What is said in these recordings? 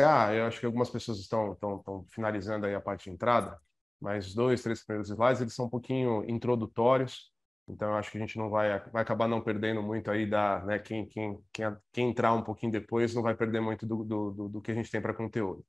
Ah, eu acho que algumas pessoas estão, estão, estão finalizando aí a parte de entrada, mas dois, três primeiros slides, eles são um pouquinho introdutórios, então eu acho que a gente não vai, vai acabar não perdendo muito aí da, né, quem, quem, quem, quem entrar um pouquinho depois não vai perder muito do, do, do, do que a gente tem para conteúdo.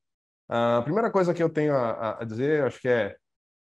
A primeira coisa que eu tenho a, a dizer, acho que é,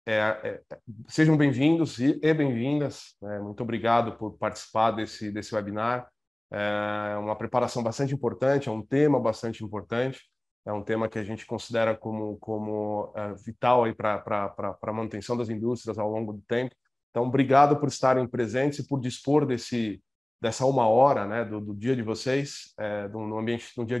é, é sejam bem-vindos e, e bem-vindas. Né? Muito obrigado por participar desse, desse webinar. É uma preparação bastante importante, é um tema bastante importante é um tema que a gente considera como, como uh, vital para a manutenção das indústrias ao longo do tempo. Então, obrigado por estarem presentes e por dispor desse, dessa uma hora né, do, do dia de vocês, é, num ambiente, num dia a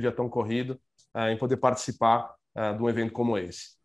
dia tão corrido, é, em poder participar é, de um evento como esse.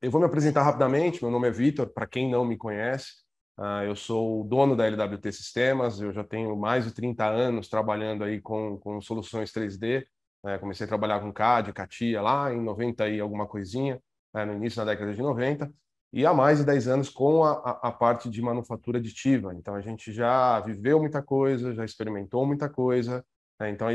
Eu vou me apresentar rapidamente. Meu nome é Vitor, para quem não me conhece. Uh, eu sou o dono da LWT Sistemas, eu já tenho mais de 30 anos trabalhando aí com, com soluções 3D, né? Comecei a trabalhar com CAD, CATIA lá em 90 e alguma coisinha, né? no início da década de 90, e há mais de 10 anos com a, a, a, parte de manufatura aditiva. Então a gente já viveu muita coisa, já experimentou muita coisa. Né? Então a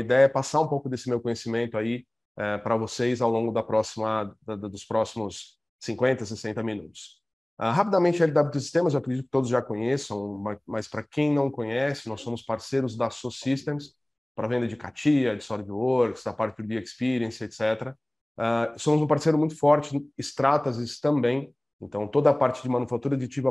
ideia é passar um pouco desse meu conhecimento aí é, para vocês ao longo da próxima, da, dos próximos 50, 60 minutos. Uh, rapidamente, LW Sistemas, eu acredito que todos já conheçam, mas, mas para quem não conhece, nós somos parceiros da So Systems, para venda de CATIA, de SolidWorks, da parte do Experience, etc. Uh, ah, somos um parceiro muito forte, Stratasys também, então toda a parte de manufatura aditiva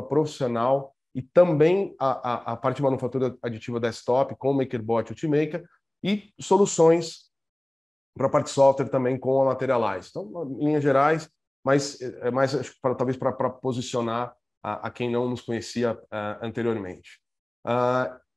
profissional e também a, a, a parte de manufatura aditiva desktop com o MakerBot Ultimaker e soluções para a parte de software também com a Materialize. Então, em linhas gerais, mas é mais pra, talvez para posicionar a, a, quem não nos conhecia uh, anteriormente. Uh,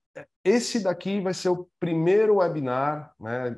esse daqui vai ser o primeiro webinar né,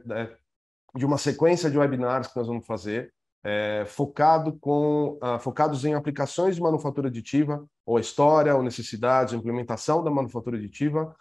de uma sequência de webinars que nós vamos fazer, é, focado com, uh, focados em aplicações de manufatura aditiva, ou história, ou necessidades, implementação da manufatura aditiva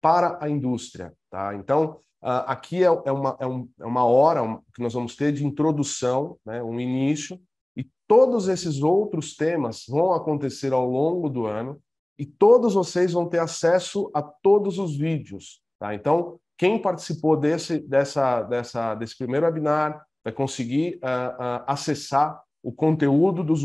para a indústria. Tá? Então, uh, aqui é, é, uma, é, um, é uma hora que nós vamos ter de introdução, né, um início, e todos esses outros temas vão acontecer ao longo do ano, e todos vocês vão ter acesso a todos os vídeos. Tá? Então, quem participou desse, dessa, dessa, desse primeiro webinar vai conseguir uh, uh, acessar o conteúdo dos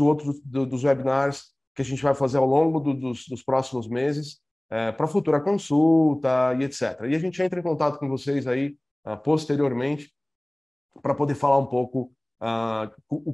outros do, dos webinars que a gente vai fazer ao longo do, dos, dos, próximos meses uh, eh, para futura consulta e etc. E a gente entra em contato com vocês aí posteriormente para poder falar um pouco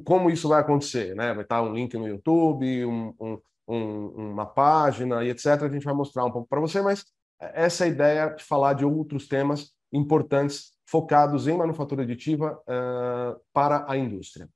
como isso vai acontecer. Né? Vai estar um link no YouTube, um, um um, uma página e etc. A gente vai mostrar um pouco para você, mas essa é ideia de falar de outros temas importantes focados em manufatura aditiva uh, para a indústria.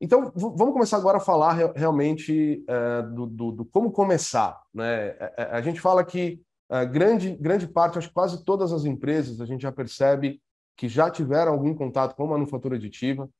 Então, vamos começar agora a falar realmente uh, do, do, do, como começar. Né? A, a gente fala que uh, grande, grande parte, acho que quase todas as empresas, a gente já percebe que já tiveram algum contato com manufatura aditiva,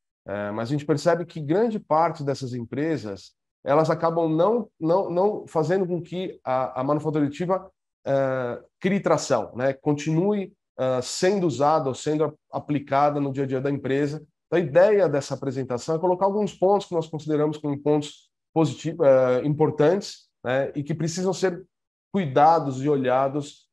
mas a gente percebe que grande parte dessas empresas elas acabam não, não, não fazendo com que a, a manufatura aditiva uh, crie tração, né? continue uh, sendo usada ou sendo aplicada no dia a dia da empresa. Então, a ideia dessa apresentação é colocar alguns pontos que nós consideramos como pontos positivos, uh, importantes né? e que precisam ser cuidados e olhados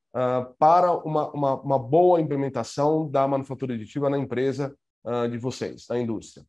para uma, uma, uma, boa implementação da manufatura aditiva na empresa de vocês, na indústria.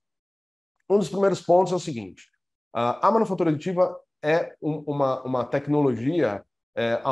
Um dos primeiros pontos é o seguinte: a manufatura aditiva é uma, uma tecnologia é,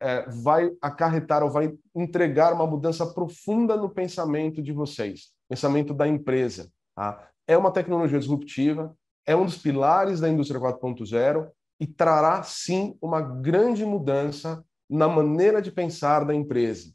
é, vai acarretar ou vai entregar uma mudança profunda no pensamento de vocês, pensamento da empresa. Tá? É uma tecnologia disruptiva, é um dos pilares da indústria 4.0 e trará sim uma grande mudança na maneira de pensar da empresa.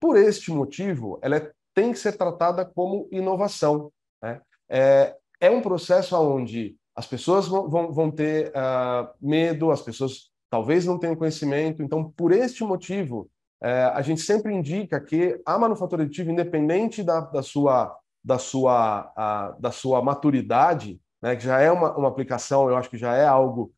Por este motivo, ela é, tem que ser tratada como inovação. Né? É, é um processo onde as pessoas vão, vão, ter uh, medo, as pessoas talvez não tenham conhecimento. Então, por este motivo, uh, a gente sempre indica que a manufatura aditiva, independente da, da sua, da, sua, uh, da sua maturidade, né, que já é uma, uma aplicação, eu acho que já é algo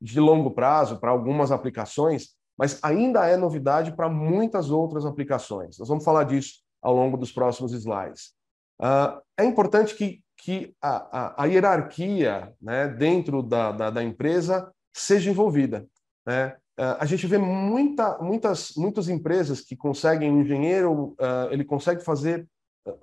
de longo prazo para algumas aplicações, mas ainda é novidade para muitas outras aplicações. Nós vamos falar disso ao longo dos próximos slides. Uh, é importante que que a, a, a hierarquia né, dentro da, da, da, empresa seja envolvida. Né? Uh, a gente vê muita, muitas, muitas empresas que conseguem, um engenheiro, uh, ele consegue fazer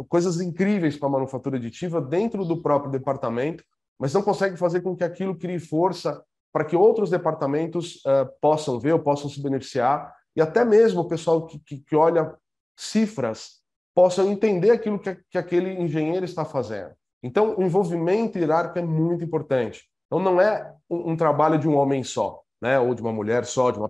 coisas incríveis para a manufatura aditiva dentro do próprio departamento, mas não consegue fazer com que aquilo crie força para que outros departamentos uh, possam ver ou possam se beneficiar, e até mesmo o pessoal que, que, que olha cifras possam entender aquilo que, que aquele engenheiro está fazendo. Então, o envolvimento hierárquico é muito importante. Então, não é um, um, trabalho de um homem só, né? ou de uma mulher só, de uma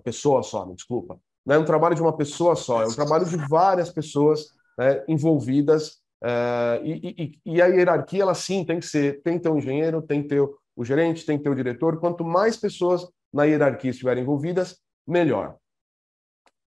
pessoa só, me desculpa. Não é um trabalho de uma pessoa só, é um trabalho de várias pessoas né, envolvidas. Uh, e, e, e, a hierarquia, ela sim tem que ser: tem que ter um engenheiro, tem que ter o gerente, tem que ter o diretor. Quanto mais pessoas na hierarquia estiverem envolvidas, melhor.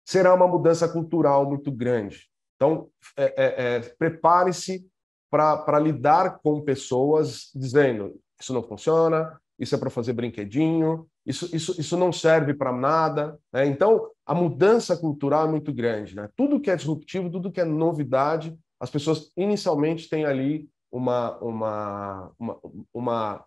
Será uma mudança cultural muito grande. Então, é, é, é, prepare-se para lidar com pessoas dizendo: isso não funciona, isso é para fazer brinquedinho, isso, isso, isso não serve para nada. Né? Então, a mudança cultural é muito grande. Né? Tudo que é disruptivo, tudo que é novidade, as pessoas inicialmente têm ali uma, uma, uma, uma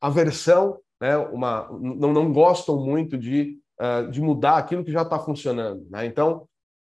aversão, né? uma, não, não gostam muito de, uh, de mudar aquilo que já está funcionando. Né? Então,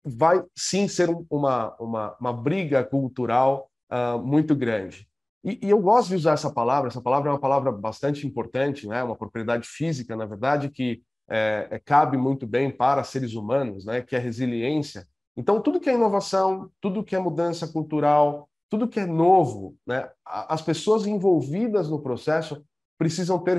vai sim ser uma, uma, uma briga cultural uh, muito grande. E, e, eu gosto de usar essa palavra, essa palavra é uma palavra bastante importante, né? uma propriedade física, na verdade, que é, é, cabe muito bem para seres humanos, né? que é resiliência. Então, tudo que é inovação, tudo que é mudança cultural, tudo que é novo, né? as pessoas envolvidas no processo precisam ter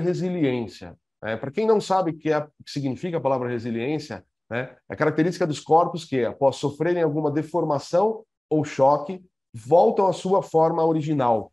resiliência. Né? Para quem não sabe o que, é, que significa a palavra resiliência, né? é característica dos corpos que, após sofrerem alguma deformação ou choque, voltam à sua forma original,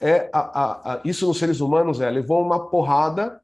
é a, a, a, isso nos seres humanos é levou uma porrada,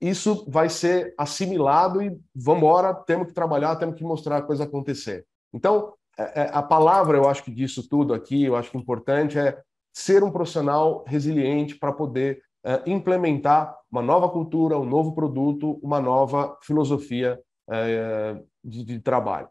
isso vai ser assimilado e vamos embora, temos que trabalhar, temos que mostrar a coisa acontecer. Então, é, é, a palavra, eu acho que disso tudo aqui, eu acho que importante é ser um profissional resiliente para poder é, implementar uma nova cultura, um novo produto, uma nova filosofia é, de, de trabalho.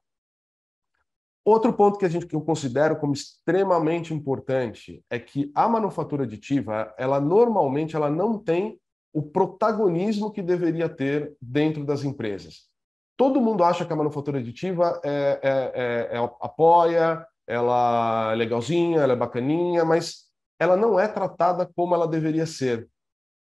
Outro ponto que a gente que eu considero como extremamente importante é que a manufatura aditiva, ela normalmente ela não tem o protagonismo que deveria ter dentro das empresas. Todo mundo acha que a manufatura aditiva é, é, é, é apoia, ela é legalzinha, ela é bacaninha, mas ela não é tratada como ela deveria ser.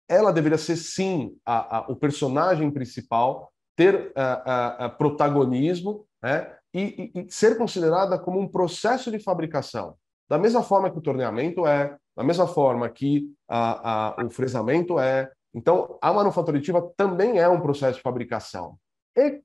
Ela deveria ser sim a, a, o personagem principal, ter a, protagonismo, né? E, e, ser considerada como um processo de fabricação. Da mesma forma que o torneamento é, da mesma forma que a, a, o fresamento é. Então, a manufatura aditiva também é um processo de fabricação. E,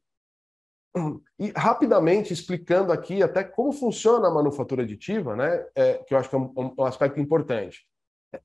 e, rapidamente explicando aqui até como funciona a manufatura aditiva, né, é, que eu acho que é um, um aspecto importante.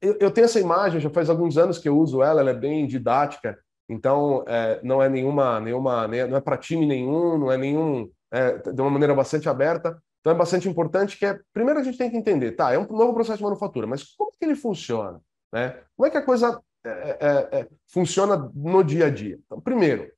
Eu, eu, tenho essa imagem, já faz alguns anos que eu uso ela, ela é bem didática, então é, não é nenhuma, nenhuma, não é para time nenhum, não é nenhum é, de uma maneira bastante aberta. Então é bastante importante que é, primeiro a gente tem que entender, tá, é um novo processo de manufatura, mas como que ele funciona? Né? Como é que a coisa é, é, é, funciona no dia a dia? Então, primeiro,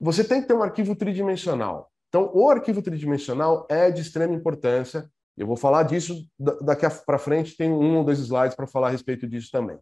você tem que ter um arquivo tridimensional. Então, o arquivo tridimensional é de extrema importância. Eu vou falar disso daqui para frente, tem um ou dois slides para falar a respeito disso também.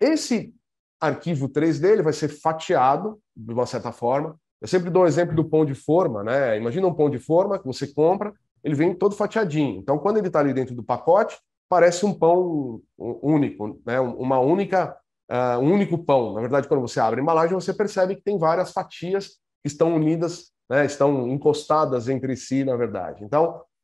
Esse arquivo 3D ele vai ser fatiado, de uma certa forma, eu sempre dou o exemplo do pão de forma, né? Imagina um pão de forma que você compra, ele vem todo fatiadinho. Então, quando ele está ali dentro do pacote, parece um pão único, né? Uma única, uh, um único pão. Na verdade, quando você abre a embalagem, você percebe que tem várias fatias que estão unidas, né? Estão encostadas entre si, na verdade. Então,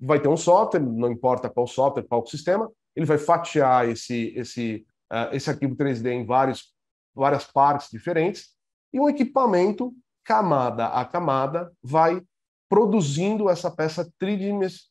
vai ter um software, não importa qual software, qual sistema, ele vai fatiar esse esse uh, esse arquivo 3D em vários várias partes diferentes e um equipamento camada a camada, vai produzindo essa peça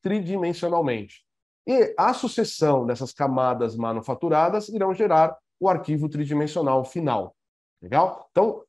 tridimensionalmente. E a sucessão dessas camadas manufaturadas irão gerar o arquivo tridimensional final. Legal? Então,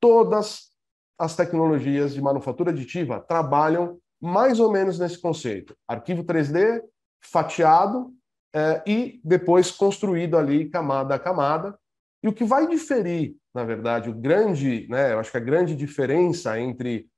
todas as tecnologias de manufatura aditiva trabalham mais ou menos nesse conceito: arquivo 3D fatiado eh, e depois construído ali camada a camada. E o que vai diferir na verdade, o grande, né, eu acho que a grande diferença entre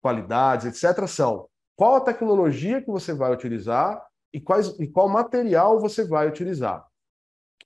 qualidades, etc., são qual a tecnologia que você vai utilizar e, quais, e qual material você vai utilizar.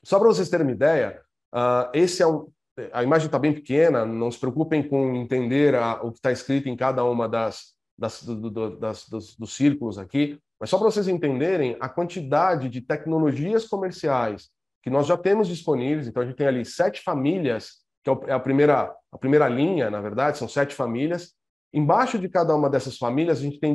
Só para vocês terem uma ideia, uh, esse é um, a imagem está bem pequena, não se preocupem com entender a, o que está escrito em cada uma das, das, do, do, das dos, dos, círculos aqui, Mas só para vocês entenderem a quantidade de tecnologias comerciais que nós já temos disponíveis, então a gente tem ali sete famílias, que é, é a primeira, a primeira linha, na verdade, são sete famílias. Embaixo de cada uma dessas famílias, a gente tem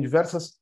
diversas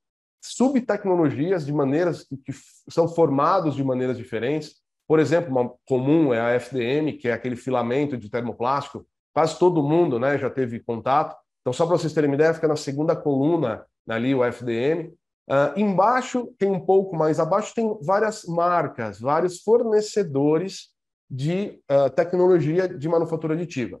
subtecnologias de maneiras que são formados de maneiras diferentes. Por exemplo, uma comum é a FDM, que é aquele filamento de termoplástico. Quase todo mundo né, já teve contato. Então, só para vocês terem uma ideia, fica na segunda coluna ali o FDM. Uh, embaixo tem um pouco mais abaixo, tem várias marcas, vários fornecedores de uh, tecnologia de manufatura aditiva.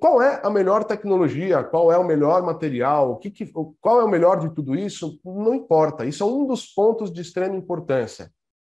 Qual é a melhor tecnologia? Qual é o melhor material? O que, que, qual é o melhor de tudo isso? Não importa. Isso é um dos pontos de extrema importância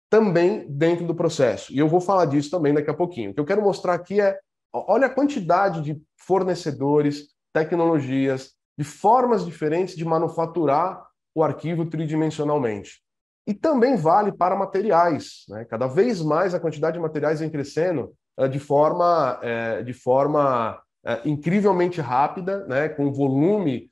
também dentro do processo. E eu vou falar disso também daqui a pouquinho. O que eu quero mostrar aqui é, olha a quantidade de fornecedores, tecnologias, de formas diferentes de manufaturar o arquivo tridimensionalmente. E também vale para materiais. Né? Cada vez mais a quantidade de materiais vem crescendo uh, de forma, uh, de forma uh, incrivelmente rápida, né? com volume,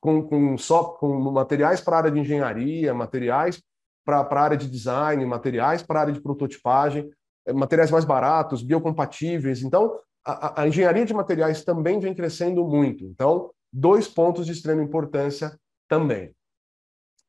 com, com, só, com materiais para a área de engenharia, materiais para a área de design, materiais para a área de prototipagem, eh, materiais mais baratos, biocompatíveis. Então, a, a, engenharia de materiais também vem crescendo muito. Então, dois pontos de extrema importância também.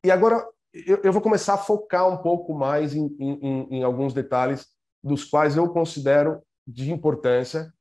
E agora eu, eu vou começar a focar um pouco mais em, em, em alguns detalhes dos quais eu considero de importância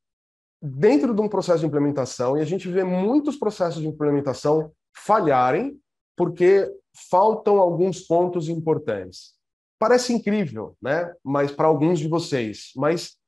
dentro de um processo de implementação, e a gente vê muitos processos de implementação falharem porque faltam alguns pontos importantes. Parece incrível, né? Mas para alguns de vocês, mas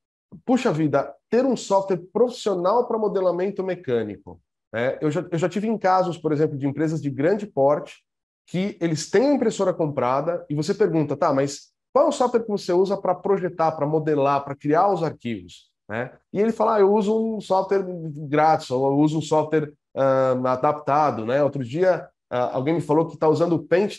puxa vida, ter um software profissional para modelamento mecânico. Né? Eu, já, eu já tive em casos, por exemplo, de empresas de grande porte que eles têm a impressora comprada e você pergunta, tá, mas qual é o software que você usa para projetar, para modelar, para criar os arquivos? Né? E ele fala, ah, eu uso um software grátis, ou eu uso um software uh, adaptado. Né? Outro dia, uh, alguém me falou que está usando o Paint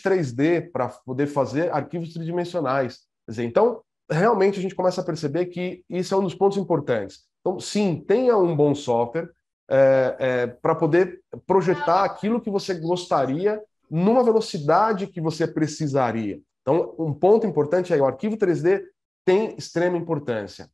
3D para poder fazer arquivos tridimensionais. Dizer, então, realmente a gente começa a perceber que isso é um dos pontos importantes. Então, sim, tenha um bom software é, é, para poder projetar aquilo que você gostaria numa velocidade que você precisaria. Então, um ponto importante é o arquivo 3D tem extrema importância.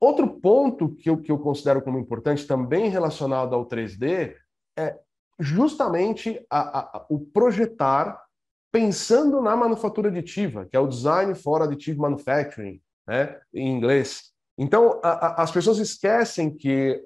Outro ponto que eu, que eu considero como importante, também relacionado ao 3D, é justamente a, a, o projetar pensando na manufatura aditiva, que é o Design for Additive Manufacturing, né, em inglês. Então, a, as pessoas esquecem que,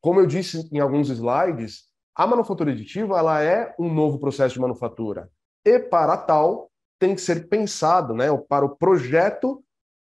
como eu disse em alguns slides, a manufatura aditiva ela é um novo processo de manufatura. E para tal, tem que ser pensado, né? para o projeto,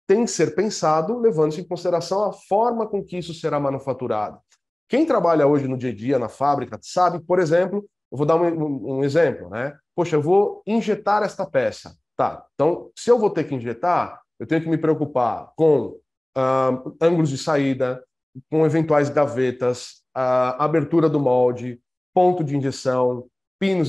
tem que ser pensado levando-se em consideração a forma com que isso será manufaturado. Quem trabalha hoje no dia a dia, na fábrica, sabe, por exemplo, eu vou dar um, um, exemplo, né? Poxa, eu vou injetar esta peça. Tá, então, se eu vou ter que injetar, eu tenho que me preocupar com uh, ângulos de saída, com eventuais gavetas, a abertura do molde, ponto de injeção, pinos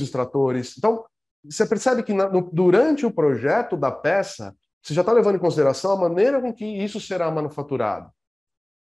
extratores. Então, você percebe que na, no, durante o projeto da peça, você já está levando em consideração a maneira com que isso será manufaturado.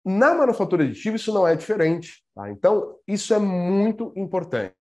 Na manufatura aditiva, isso não é diferente. Tá? Então, isso é muito importante.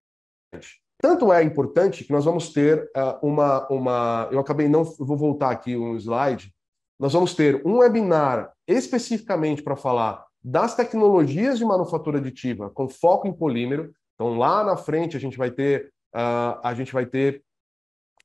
Tanto é importante que nós vamos ter uh, uma, uma. Eu acabei não. Vou voltar aqui um slide. Nós vamos ter um webinar especificamente para falar das tecnologias de manufatura aditiva com foco em polímero. Então, lá na frente, a gente vai ter, uh, a gente vai ter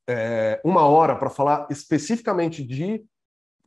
é, uma hora para falar especificamente de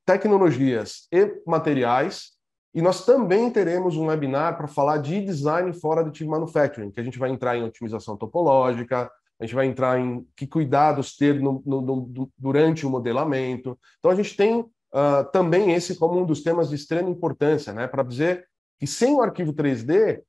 tecnologias e materiais. E nós também teremos um webinar para falar de design for additive manufacturing, que a gente vai entrar em otimização topológica, a gente vai entrar em que cuidados ter no, no, no, durante o modelamento. Então, a gente tem uh, também esse como um dos temas de extrema importância, né, para dizer que sem o arquivo 3D,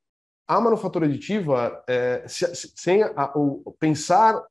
a manufatura aditiva, é, sem a, o, pensar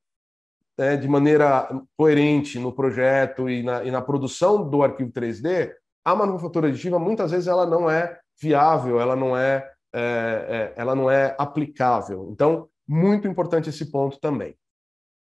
é, de maneira coerente no projeto e na, e na produção do arquivo 3D, a manufatura aditiva muitas vezes ela não é viável, ela não é, é, é ela não é aplicável. Então, muito importante esse ponto também.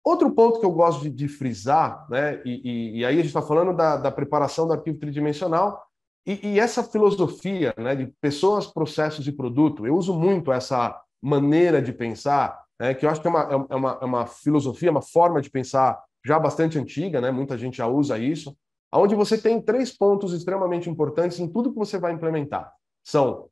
Outro ponto que eu gosto de, de frisar, né, e, e, e, aí a gente está falando da, da, preparação do arquivo tridimensional, e, e, essa filosofia né, de pessoas, processos e produto, eu uso muito essa maneira de pensar, né, que eu acho que é uma, é, é uma, é uma filosofia, uma forma de pensar já bastante antiga, né? muita gente já usa isso, onde você tem três pontos extremamente importantes em tudo que você vai implementar. São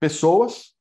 pessoas,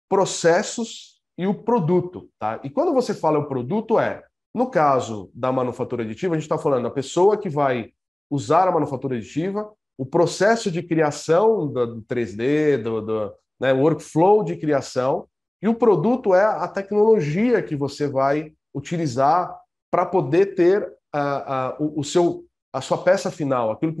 processos e o produto. Tá? E quando você fala o produto, é, no caso da manufatura aditiva, a gente está falando da pessoa que vai usar a manufatura aditiva, o processo de criação do 3D, do, do né, workflow de criação, e o produto é a tecnologia que você vai utilizar para poder ter uh, uh, o, o, seu, a sua peça final, aquilo que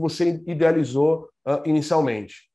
você idealizou uh, inicialmente.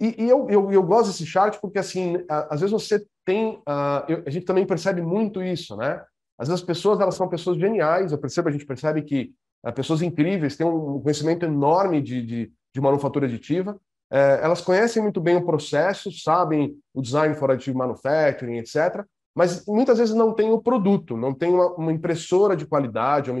E, e eu, eu, eu, gosto desse chart porque, assim, às vezes você tem... Eu, a gente também percebe muito isso, né? Às vezes as pessoas, elas são pessoas geniais, eu percebo, a gente percebe que pessoas incríveis, têm um conhecimento enorme de, de, de manufatura aditiva, é, elas conhecem muito bem o processo, sabem o design for additive manufacturing, etc., mas muitas vezes não tem o produto, não tem uma, uma impressora de qualidade, uma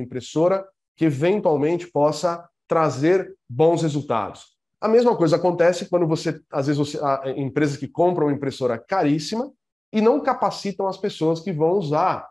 impressora que eventualmente possa trazer bons resultados. A mesma coisa acontece quando você, às vezes, você, empresas que compram uma impressora caríssima e não capacitam as pessoas que vão usar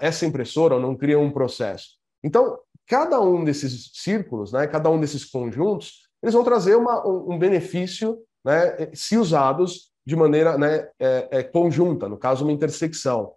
essa impressora ou não criam um processo. Então, cada um desses círculos, né, cada um desses conjuntos, eles vão trazer uma, um, benefício né, se usados de maneira né, é, é, conjunta, no caso, uma intersecção.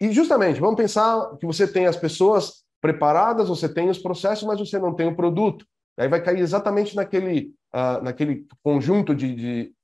E justamente, vamos pensar que você tem as pessoas preparadas, você tem os processos, mas você não tem o produto. Aí vai cair exatamente naquele, uh, naquele conjunto de, de,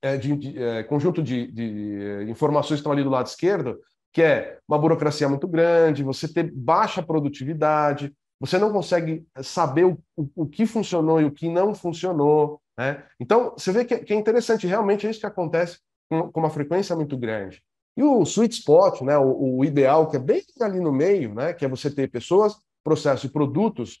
de, de conjunto de informações que estão ali do lado esquerdo, que é uma burocracia muito grande, você ter baixa produtividade, você não consegue saber o, o, o que funcionou e o que não funcionou, né? Então, você vê que, que, é interessante, realmente é isso que acontece com, com, uma frequência muito grande. E o sweet spot, né, o, o, ideal, que é bem ali no meio, né, que é você ter pessoas, processos e produtos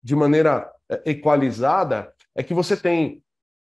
de maneira é, equalizada, é que você tem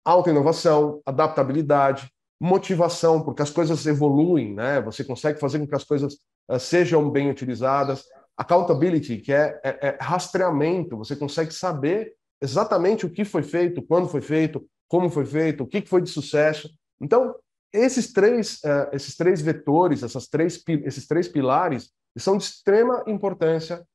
alta inovação, adaptabilidade, motivação, porque as coisas evoluem, né? você consegue fazer com que as coisas uh, sejam bem utilizadas. Accountability, que é, é, é rastreamento, você consegue saber exatamente o que foi feito, quando foi feito, como foi feito, o que foi de sucesso. Então, esses três, uh, esses três vetores, essas três, esses três pilares, são de extrema importância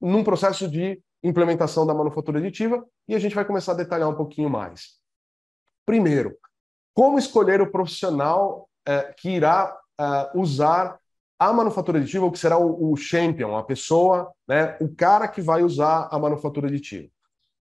num processo de implementação da manufatura aditiva e a gente vai começar a detalhar um pouquinho mais. Primeiro, como escolher o profissional uh, que irá uh, usar a manufatura aditiva, o que será o, o champion, a pessoa, né, o cara que vai usar a manufatura aditiva.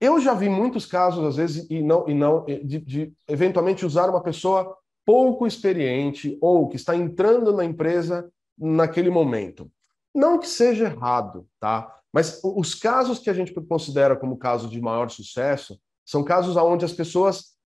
Eu já vi muitos casos, às vezes, e não, e não de, de, eventualmente usar uma pessoa pouco experiente ou que está entrando na empresa naquele momento. Não que seja errado, tá? Mas os casos que a gente considera como casos de maior sucesso são casos onde as pessoas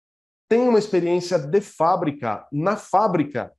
têm uma experiência de fábrica, na fábrica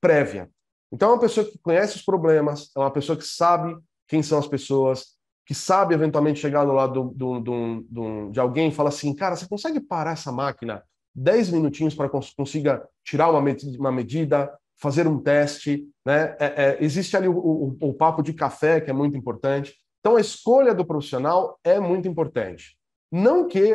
prévia. Então, é uma pessoa que conhece os problemas, é uma pessoa que sabe quem são as pessoas, que sabe eventualmente chegar do lado do, do, do, de alguém e falar assim, cara, você consegue parar essa máquina 10 minutinhos para cons consiga tirar uma, med uma medida, fazer um teste, né? É, é, existe ali o, o, o, papo de café que é muito importante. Então a escolha do profissional é muito importante. Não que,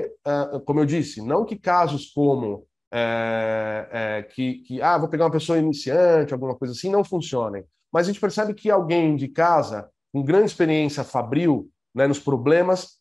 uh, como eu disse, não que casos como é, é, que, que, ah, vou pegar uma pessoa iniciante, alguma coisa assim, não funcionem. Mas a gente percebe que alguém de casa com grande experiência fabril né, nos problemas,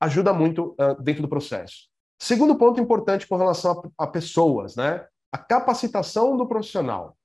ajuda muito uh, dentro do processo. Segundo ponto importante com relação a, a, pessoas, né? A capacitação do profissional.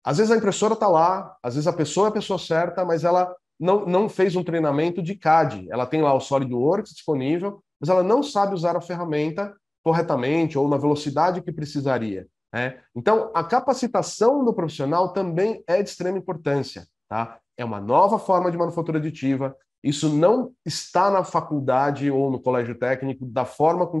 Às vezes a impressora está lá, às vezes a pessoa é a pessoa certa, mas ela não, não fez um treinamento de CAD. Ela tem lá o SolidWorks disponível, mas ela não sabe usar a ferramenta corretamente ou na velocidade que precisaria. Né? Então, a capacitação do profissional também é de extrema importância. Tá? é uma nova forma de manufatura aditiva. Isso não está na faculdade ou no colégio técnico da forma com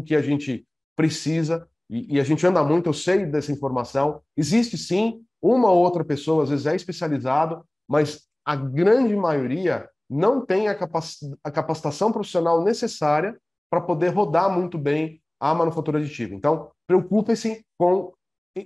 que a gente precisa, e, e a gente anda muito, eu sei dessa informação. Existe sim uma ou outra pessoa, às vezes é especializado, mas a grande maioria não tem a, capac a capacitação profissional necessária para poder rodar muito bem a manufatura aditiva. Então, preocupe-se com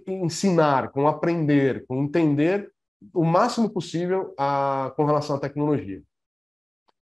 ensinar, com aprender, com entender o máximo possível a, com relação à tecnologia.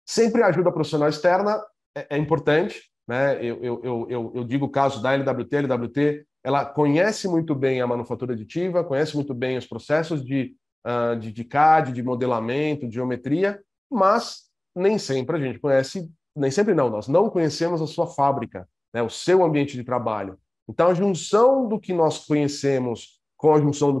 Sempre a ajuda profissional externa é, é importante. Né? Eu, eu, eu, eu, digo o caso da LWT. A LWT ela conhece muito bem a manufatura aditiva, conhece muito bem os processos de, uh, de, de CAD, de modelamento, de geometria, mas nem sempre a gente conhece, nem sempre não, nós não conhecemos a sua fábrica, né, o seu ambiente de trabalho. Então, a junção do que nós conhecemos com a junção do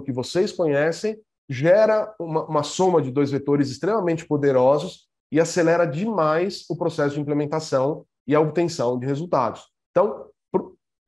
que vocês conhecem gera uma, uma soma de dois vetores extremamente poderosos e acelera demais o processo de implementação e a obtenção de resultados. Então,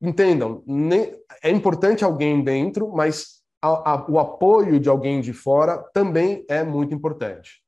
entendam, é importante alguém dentro, mas a, a, o apoio de alguém de fora também é muito importante.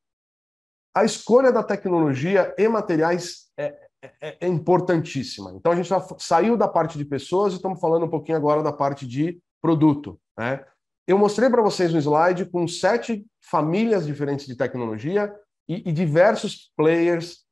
A escolha da tecnologia e materiais é, é, é importantíssima. Então, a gente já saiu da parte de pessoas e estamos falando um pouquinho agora da parte de produto. Né? Eu mostrei para vocês no slide com sete famílias diferentes de tecnologia e, e diversos players.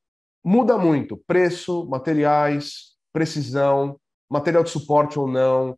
Muda muito: preço, materiais, precisão, material de suporte ou não.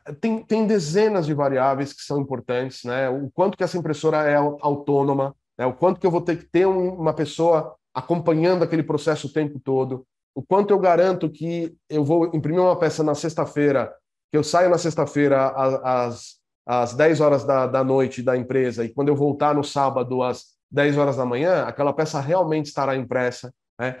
Tem, tem dezenas de variáveis que são importantes, né? O quanto que essa impressora é autônoma, né? o quanto que eu vou ter que ter uma pessoa acompanhando aquele processo o tempo todo, o quanto eu garanto que eu vou imprimir uma peça na sexta-feira, que eu saio na sexta-feira às, às 10 horas da, da noite da empresa, e quando eu voltar no sábado às 10 horas da manhã, aquela peça realmente estará impressa. Né?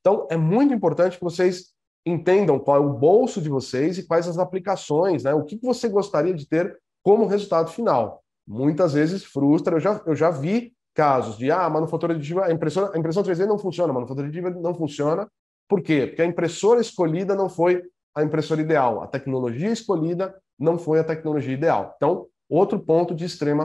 Então, é muito importante que vocês entendam qual é o bolso de vocês e quais as aplicações, né? o que você gostaria de ter como resultado final. Muitas vezes frustra, eu já, eu já vi casos de, ah, a manufatura aditiva, a, impressora, a impressão 3D não funciona, a manufatura aditiva não funciona. Por quê? Porque a impressora escolhida não foi a impressora ideal, a tecnologia escolhida não foi a tecnologia ideal. Então, outro ponto de extrema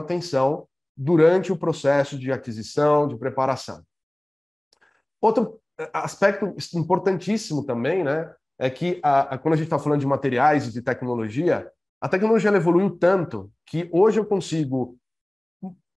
atenção durante o processo de aquisição, de preparação. Outro aspecto importantíssimo também, né, é que a, a, quando a gente está falando de materiais e de tecnologia, a tecnologia evoluiu tanto que hoje eu consigo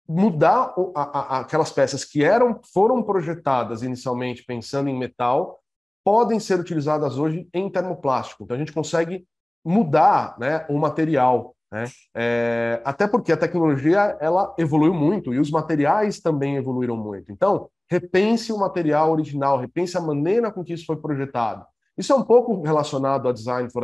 mudar a, aquelas peças que eram foram projetadas inicialmente pensando em metal podem ser utilizadas hoje em termoplástico. Então a gente consegue mudar, né, o material né? É, até porque a tecnologia ela evoluiu muito e os materiais também evoluíram muito. Então, repense o material original, repense a maneira com que isso foi projetado. Isso é um pouco relacionado a design for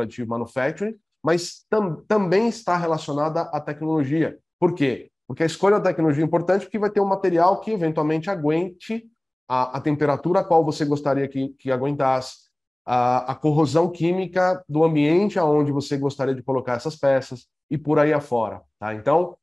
additive manufacturing, mas tam, também está relacionada à tecnologia. Por quê? Porque a escolha da tecnologia é importante porque vai ter um material que eventualmente aguente a, a temperatura a qual você gostaria que, que aguentasse, a, a corrosão química do ambiente aonde você gostaria de colocar essas peças e por aí afora. Tá? Então,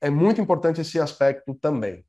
é muito importante esse aspecto também.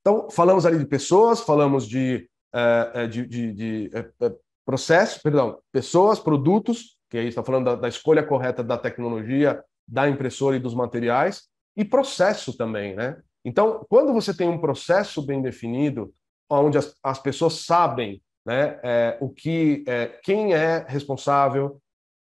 Então, falamos ali de pessoas, falamos de, uh, de, de, de uh, processos, perdão, pessoas, produtos, que aí está falando da, da, escolha correta da tecnologia, da impressora e dos materiais, e processo também, né? Então, quando você tem um processo bem definido, onde as, as pessoas sabem né, é, o que, é, quem é responsável,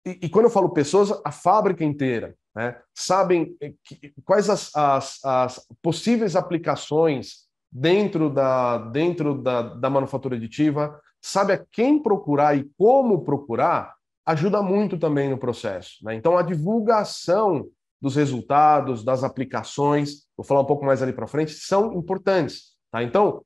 e, e, quando eu falo pessoas, a fábrica inteira, né, sabem que, quais as, as, as, possíveis aplicações dentro da, dentro da, da manufatura aditiva, sabe a quem procurar e como procurar, ajuda muito também no processo. Né? Então, a divulgação dos resultados, das aplicações, vou falar um pouco mais ali para frente, são importantes. Tá? Então,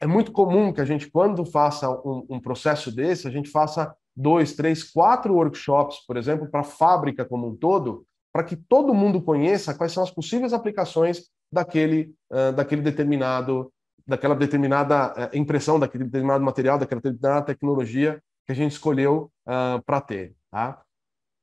é muito comum que a gente, quando faça um, um processo desse, a gente faça dois, três, quatro workshops, por exemplo, para a fábrica como um todo, para que todo mundo conheça quais são as possíveis aplicações daquele, uh, daquele determinado, daquela determinada uh, impressão, daquele determinado material, daquela determinada tecnologia que a gente escolheu uh, para ter. Tá?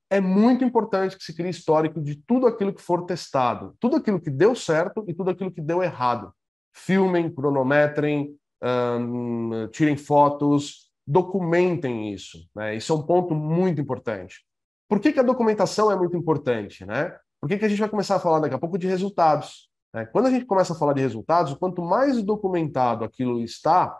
É muito importante que se crie histórico de tudo aquilo que for testado, tudo aquilo que deu certo e tudo aquilo que deu errado. Filmem, cronometrem, um, tirem fotos, documentem isso. Né? Isso é um ponto muito importante. Por que, que a documentação é muito importante? Né? Por que, que a gente vai começar a falar daqui a pouco de resultados? Né? Quando a gente começa a falar de resultados, quanto mais documentado aquilo está,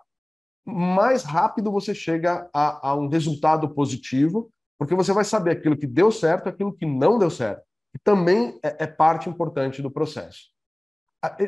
mais rápido você chega a, a um resultado positivo, porque você vai saber aquilo que deu certo aquilo que não deu certo. E também é, é parte importante do processo.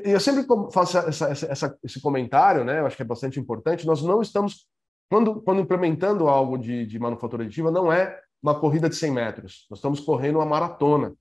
Eu sempre faço essa, essa, esse comentário, né? Eu acho que é bastante importante. Nós não estamos quando, quando implementando algo de, de manufatura aditiva, não é uma corrida de 100 metros. Nós estamos correndo uma maratona.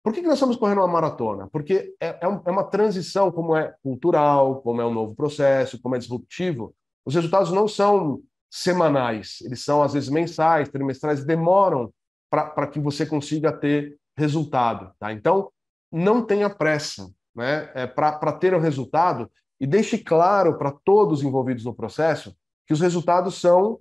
Por que, que nós estamos correndo uma maratona? Porque é, é, um, é uma transição, como é cultural, como é um novo processo, como é disruptivo. Os resultados não são semanais, eles são às vezes mensais, trimestrais, demoram para que você consiga ter resultado. Tá? Então, não tenha pressa. Né? É, para ter o resultado, e deixe claro para todos envolvidos no processo que os resultados são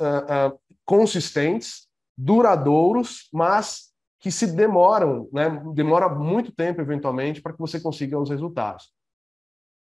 uh, uh, consistentes, duradouros, mas que se demoram, né, demora muito tempo eventualmente para que você consiga os resultados.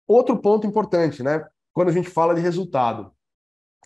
Outro ponto importante, né, quando a gente fala de resultado,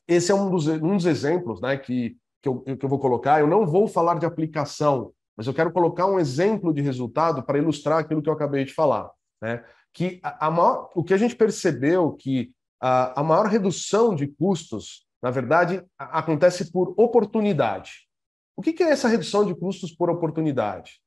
esse é um dos, um dos exemplos, né, que que eu, que eu vou colocar. Eu não vou falar de aplicação, mas eu quero colocar um exemplo de resultado para ilustrar aquilo que eu acabei de falar, né? Que a, a maior, o que a gente percebeu que a, maior redução de custos, na verdade, acontece por oportunidade. O que, é essa redução de custos por oportunidade?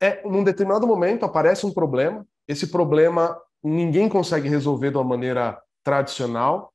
É, num determinado momento aparece um problema, esse problema ninguém consegue resolver de uma maneira tradicional,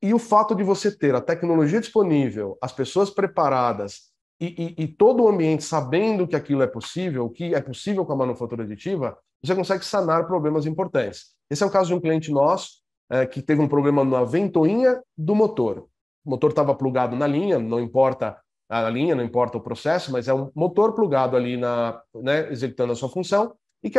e o fato de você ter a tecnologia disponível, as pessoas preparadas e, e, e, todo o ambiente sabendo que aquilo é possível, que é possível com a manufatura aditiva, você consegue sanar problemas importantes. Esse é o caso de um cliente nosso é, que teve um problema na ventoinha do motor. O motor estava plugado na linha, não importa a linha, não importa o processo, mas é um motor plugado ali na, né, executando a sua função, e que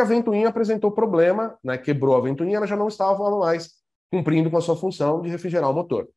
a ventoinha apresentou problema, né, quebrou a ventoinha, ela já não estava mais cumprindo com a sua função de refrigerar o motor.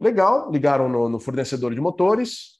Legal, ligaram no, no fornecedor de motores.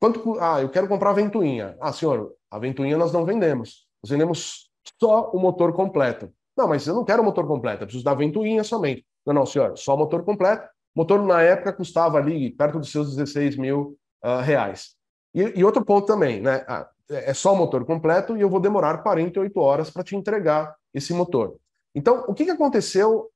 Quanto, ah, eu quero comprar a ventoinha. Ah, senhor, a ventoinha nós não vendemos. Nós vendemos só o motor completo. Não, mas eu não quero motor completo, eu preciso da ventoinha somente. Não, não, senhor, só motor completo. Motor, na época, custava ali perto dos seus 16 mil uh, reais. E, e, outro ponto também, né? Ah, é só o motor completo e eu vou demorar 48 horas para te entregar esse motor. Então, o que, que aconteceu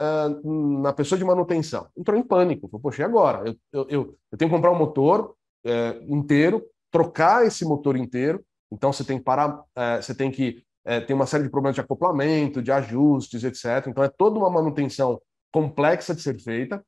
uh, na pessoa de manutenção. Entrou em pânico. Falou, poxa, e agora? Eu, eu, eu, eu tenho que comprar um motor uh, inteiro, trocar esse motor inteiro. Então você tem que parar, uh, você tem que ter uma série de problemas de acoplamento, de ajustes, etc. Então é toda uma manutenção complexa de ser feita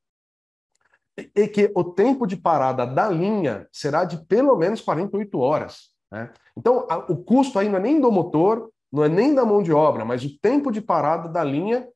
e que o tempo de parada da linha será de pelo menos 48 horas. Né? Então, a, o custo aí não é nem do motor, não é nem da mão de obra, mas o tempo de parada da linha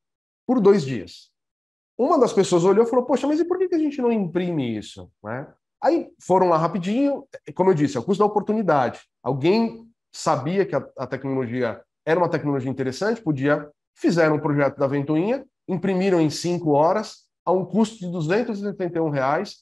por dois dias. Uma das pessoas olhou e falou: Poxa, mas e por que a gente não imprime isso? Né? Aí foram lá rapidinho, como eu disse, é o custo da oportunidade. Alguém sabia que a, a tecnologia era uma tecnologia interessante, podia, fizeram um projeto da ventoinha, imprimiram em cinco horas, a um custo de 281 reais,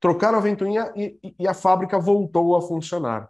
trocaram a ventoinha e, e a fábrica voltou a funcionar.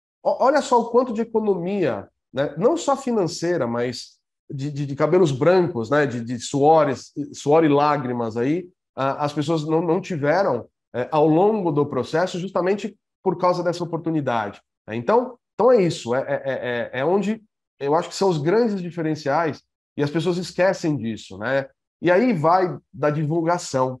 Olha só o quanto de economia, né? não só financeira, mas de, de, de cabelos brancos, né, de, de suores, suor e lágrimas aí, as pessoas não, não tiveram é, ao longo do processo justamente por causa dessa oportunidade. Né? Então, então é isso, é, é, é, é onde eu acho que são os grandes diferenciais e as pessoas esquecem disso, né? E aí vai da divulgação,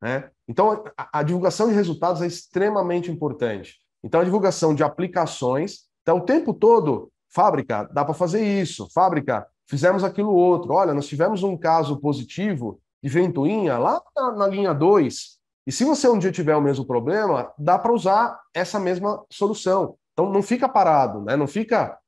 né? Então, a, a divulgação de resultados é extremamente importante. Então, a divulgação de aplicações, então o tempo todo, fábrica, dá para fazer isso, fábrica, fizemos aquilo outro. Olha, nós tivemos um caso positivo de ventoinha lá na, na linha 2. E se você um dia tiver o mesmo problema, dá para usar essa mesma solução. Então não fica parado, né? não fica.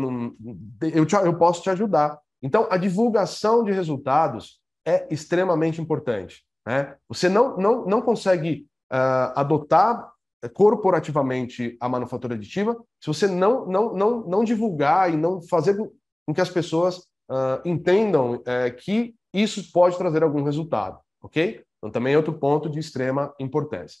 Eu, te, eu posso te ajudar. Então, a divulgação de resultados é extremamente importante. Né? Você não, não, não consegue uh, adotar corporativamente a manufatura aditiva se você não, não, não, não divulgar e não fazer com que as pessoas uh, entendam uh, que isso pode trazer algum resultado, ok? Então, também é outro ponto de extrema importância.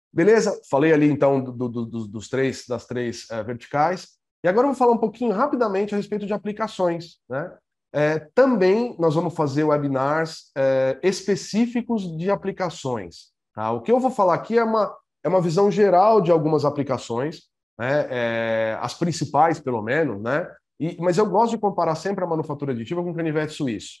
Beleza? Falei ali, então, do, do, do, dos três, das três uh, verticais. E agora eu vou falar um pouquinho rapidamente a respeito de aplicações. Né? É, também nós vamos fazer webinars é, específicos de aplicações. Tá? O que eu vou falar aqui é uma, é uma visão geral de algumas aplicações, né? É, as principais, pelo menos, né? E, mas eu gosto de comparar sempre a manufatura aditiva com o canivete suíço.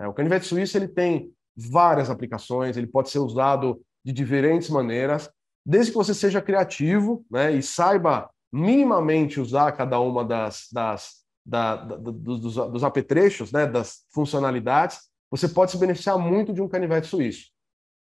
É, o canivete suíço ele tem várias aplicações, ele pode ser usado de diferentes maneiras, desde que você seja criativo né, e saiba minimamente usar cada uma das, das da, da, dos, dos apetrechos, né, das funcionalidades, você pode se beneficiar muito de um canivete suíço.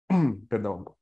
Perdão.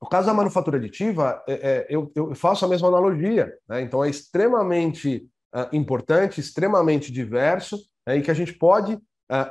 No caso da manufatura aditiva, é, é, eu, eu, faço a mesma analogia. Né? Então, é extremamente uh, importante, extremamente diverso, né? e que a gente pode uh,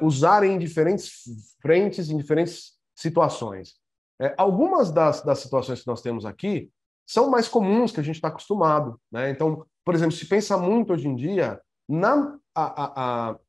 usar em diferentes frentes, em diferentes situações. É, algumas das, das situações que nós temos aqui são mais comuns que a gente está acostumado. Né? Então, por exemplo, se pensa muito hoje em dia na, a, a, a,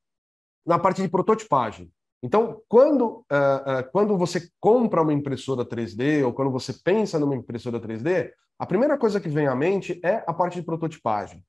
na parte de prototipagem. Então, quando, uh, uh, quando você compra uma impressora 3D ou quando você pensa numa impressora 3D, a primeira coisa que vem à mente é a parte de prototipagem.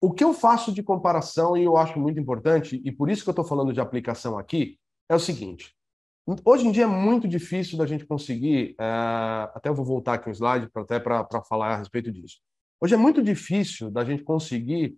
O que eu faço de comparação, e eu acho muito importante, e por isso que eu estou falando de aplicação aqui, é o seguinte. Hoje em dia é muito difícil da gente conseguir, uh, até vou voltar aqui um slide pra, até para falar a respeito disso. Hoje é muito difícil da gente conseguir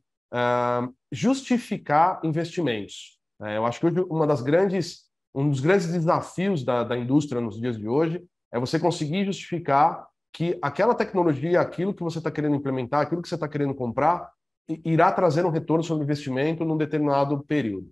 justificar investimentos. eu acho que uma das grandes um dos grandes desafios da, da indústria nos dias de hoje é você conseguir justificar que aquela tecnologia, aquilo que você está querendo implementar, aquilo que você está querendo comprar, irá trazer um retorno sobre investimento num determinado período.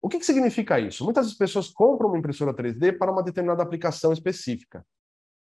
O que, que significa isso? Muitas pessoas compram uma impressora 3D para uma determinada aplicação específica.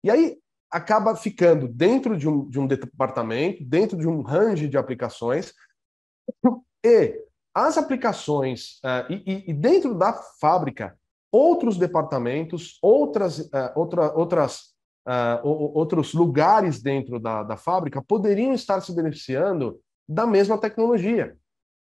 E aí acaba ficando dentro de um, de um departamento, dentro de um range de aplicações, e as aplicações, uh, e, e, dentro da fábrica, outros departamentos, outras, uh, outra, outras, uh, outros lugares dentro da, da fábrica poderiam estar se beneficiando da mesma tecnologia.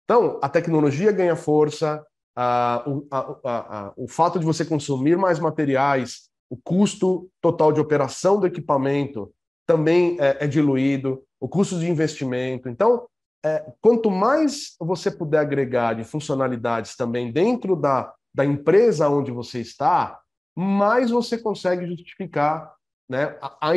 Então, a tecnologia ganha força, uh, o, a, o fato de você consumir mais materiais, o custo total de operação do equipamento também é, é diluído, o custo de investimento. Então, é, quanto mais você puder agregar de funcionalidades também dentro da, da empresa onde você está, mais você consegue justificar né, a, a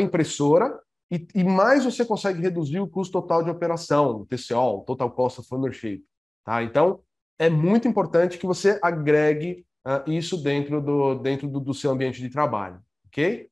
impressora e, e, mais você consegue reduzir o custo total de operação, o TCO, Total Cost of Ownership. Tá? Então, é muito importante que você agregue uh, isso dentro, do, dentro do, do, seu ambiente de trabalho. ok?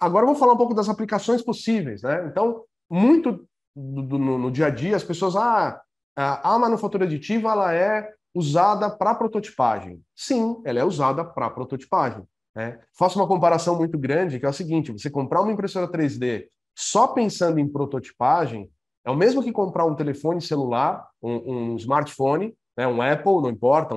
Agora, vou falar um pouco das aplicações possíveis. Né? Então, muito do, do, no, no, dia a dia, as pessoas... Ah, a manufatura aditiva ela é usada para prototipagem. Sim, ela é usada para prototipagem. Né? Faço uma comparação muito grande, que é o seguinte: você comprar uma impressora 3D só pensando em prototipagem é o mesmo que comprar um telefone celular, um, um smartphone, né, um Apple, não importa,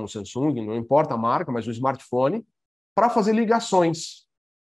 um Samsung, não importa a marca, mas um smartphone, para fazer ligações.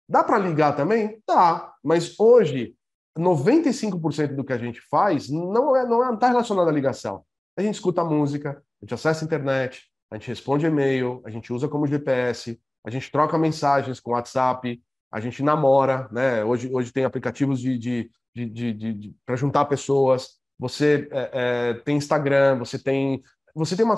Dá para ligar também? Dá, mas hoje 95% do que a gente faz não é não está é, tá relacionado à ligação. A gente escuta música, a gente acessa a internet, a gente responde e-mail, a gente usa como GPS, a gente troca mensagens com WhatsApp, a gente namora, né? Hoje, hoje tem aplicativos de, de, de, de para juntar pessoas. Você é, é, tem Instagram, você tem você tem uma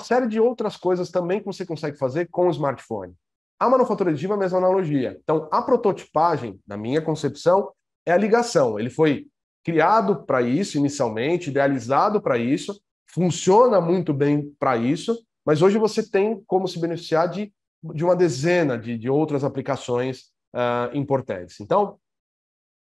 série de outras coisas também que você consegue fazer com o smartphone. A manufatura aditiva é a mesma analogia. Então, a prototipagem, na minha concepção, é a ligação. Ele foi criado para isso inicialmente, idealizado para isso, funciona muito bem para isso, mas hoje você tem como se beneficiar de, de uma dezena de, de outras aplicações uh, importantes. Então,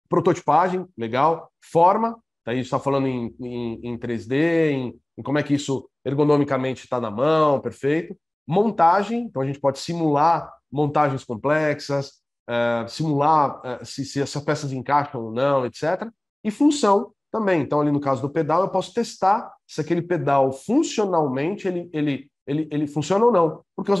prototipagem, legal. Forma, tá aí está falando em, em, em 3D, em, em, como é que isso ergonomicamente está na mão, perfeito. Montagem, então a gente pode simular montagens complexas, uh, simular uh, se, se essas peças encaixam ou não, etc. E função, também. Então, ali no caso do pedal, eu posso testar se aquele pedal funcionalmente ele, ele, ele, ele funciona ou não. Porque os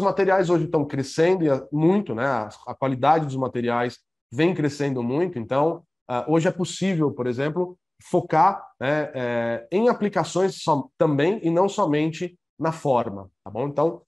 materiais hoje estão crescendo muito, né? a, a qualidade dos materiais vem crescendo muito. Então, uh, hoje é possível, por exemplo, focar né, é, em aplicações também e não somente na forma. Tá bom? Então,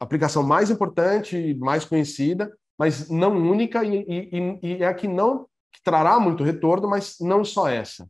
aplicação mais importante, mais conhecida, mas não única e, e, e é a que não que trará muito retorno, mas não só essa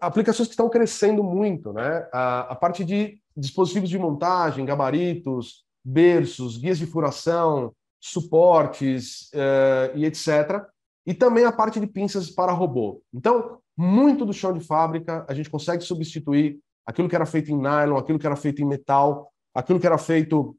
aplicações que estão crescendo muito, né? A, a, parte de dispositivos de montagem, gabaritos, berços, guias de furação, suportes uh, e etc. E também a parte de pinças para robô. Então, muito do chão de fábrica a gente consegue substituir aquilo que era feito em nylon, aquilo que era feito em metal, aquilo que era feito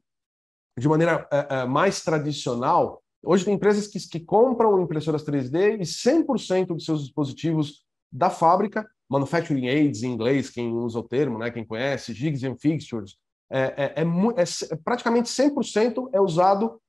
de maneira uh, uh, mais tradicional. Hoje tem empresas que, que compram impressoras 3D e 100% dos seus dispositivos da fábrica, manufacturing aids em inglês, quem usa o termo, né, quem conhece, jigs and fixtures, é, é, é, é praticamente 100% é usado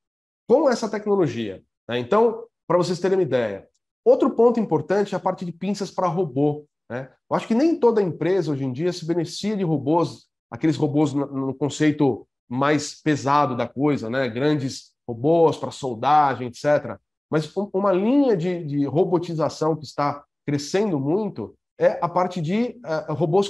com essa tecnologia. Né? Então, para vocês terem uma ideia, outro ponto importante é a parte de pinças para robô. Né? Eu acho que nem toda empresa hoje em dia se beneficia de robôs, aqueles robôs no, conceito mais pesado da coisa, né? grandes robôs para soldagem, etc. Mas uma linha de, de robotização que está crescendo muito é a parte de uh, robôs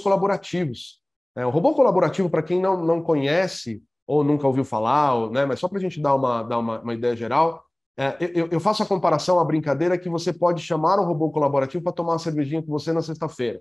colaborativos. É, o robô colaborativo, para quem não, não conhece ou nunca ouviu falar, ou, né, mas só para a gente dar, uma, dar uma, uma ideia geral, é, eu, eu, faço a comparação, a brincadeira, que você pode chamar um robô colaborativo para tomar uma cervejinha com você na sexta-feira.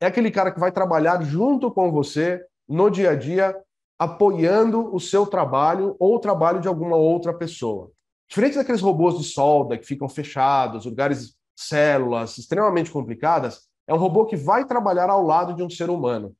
É aquele cara que vai trabalhar junto com você no dia a dia, apoiando o seu trabalho ou o trabalho de alguma outra pessoa. Diferente daqueles robôs de solda que ficam fechados, lugares células extremamente complicadas, é um robô que vai trabalhar ao lado de um ser humano.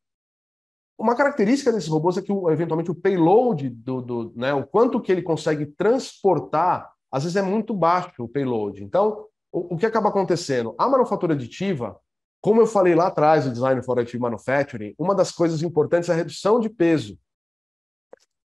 Uma característica desses robôs é que, eventualmente, o payload, do, do, né, o quanto que ele consegue transportar, às vezes é muito baixo o payload. Então, o, o que acaba acontecendo? A manufatura aditiva, como eu falei lá atrás, o Design for Additive Manufacturing, uma das coisas importantes é a redução de peso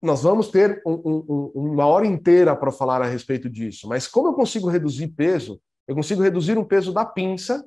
nós vamos ter um, um, uma hora inteira para falar a respeito disso, mas como eu consigo reduzir peso? Eu consigo reduzir o peso da pinça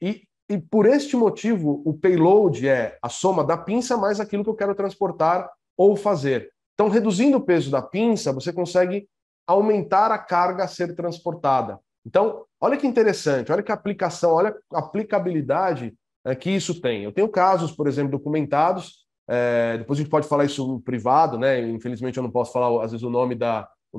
e, e por este motivo o payload é a soma da pinça mais aquilo que eu quero transportar ou fazer. Então, reduzindo o peso da pinça, você consegue aumentar a carga a ser transportada. Então, olha que interessante, olha que aplicação, olha a aplicabilidade é, que isso tem. Eu tenho casos, por exemplo, documentados é, depois a gente pode falar isso privado, né? Infelizmente eu não posso falar às vezes o nome da o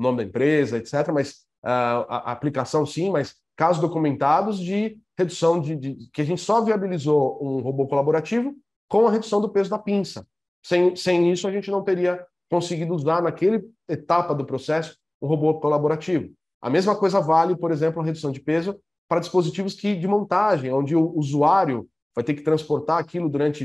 nome da empresa, etc. Mas uh, a, a, aplicação sim, mas casos documentados de redução de, de, que a gente só viabilizou um robô colaborativo com a redução do peso da pinça. Sem, sem isso a gente não teria conseguido usar naquele etapa do processo um robô colaborativo. A mesma coisa vale, por exemplo, a redução de peso para dispositivos que de montagem, onde o usuário vai ter que transportar aquilo durante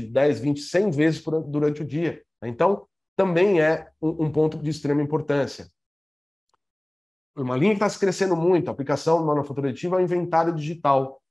10, 20, 100 vezes por, durante o dia. Então, também é um, um ponto de extrema importância. Uma linha que está se crescendo muito, aplicação manufatura aditiva é o inventário digital.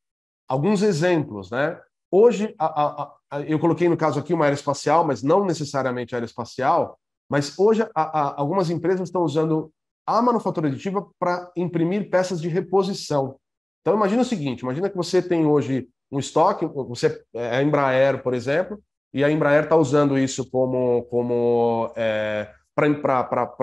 Alguns exemplos, né? Hoje, a, a, a, eu coloquei no caso aqui uma aeroespacial, mas não necessariamente aeroespacial, mas hoje algumas empresas estão usando a manufatura aditiva para imprimir peças de reposição. Então, imagina o seguinte: imagina que você tem hoje um estoque, você é a Embraer, por exemplo, e a Embraer está usando isso como, como é, para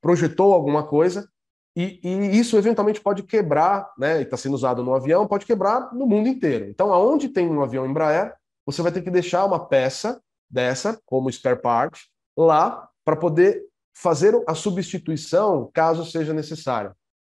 projetou alguma coisa, e, e, isso eventualmente pode quebrar, né? Está sendo usado no avião, pode quebrar no mundo inteiro. Então, aonde tem um avião Embraer, você vai ter que deixar uma peça dessa, como spare part, lá para poder fazer a substituição caso seja necessário.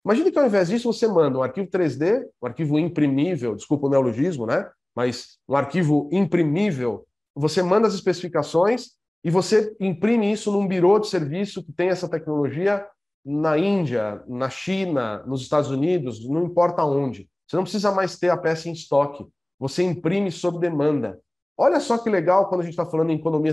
Imagine que ao invés disso você manda um arquivo 3D, um arquivo imprimível, desculpa o neologismo, né? Mas um arquivo imprimível, você manda as especificações e você imprime isso num birô de serviço que tem essa tecnologia na Índia, na China, nos Estados Unidos, não importa onde. Você não precisa mais ter a peça em estoque. Você imprime sob demanda. Olha só que legal quando a gente está falando em economia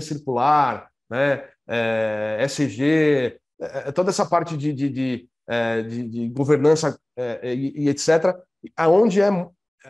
circular, né? É, SG, é, toda essa parte de, de, de é, de, de, governança é, e, e, etc., aonde é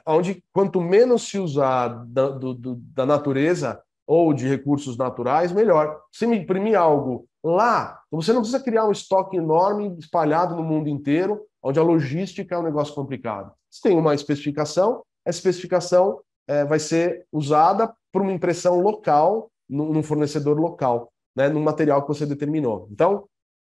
onde quanto menos se usar da, do, do, da natureza ou de recursos naturais, melhor. Se me imprimir algo lá, você não precisa criar um estoque enorme espalhado no mundo inteiro, onde a logística é um negócio complicado. Se tem uma especificação, essa especificação é, vai ser usada por uma impressão local, num fornecedor local, né, no material que você determinou. Então,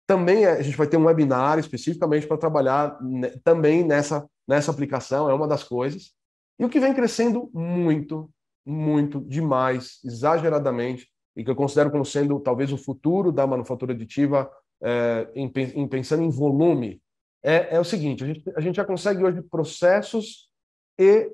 também é, a gente vai ter um webinar especificamente para trabalhar também nessa, nessa aplicação, é uma das coisas. E o que vem crescendo muito, muito, demais, exageradamente, e que eu considero como sendo talvez o futuro da manufatura aditiva, é, em, em, pensando em volume, é, é o seguinte: a gente, a gente, já consegue hoje processos e,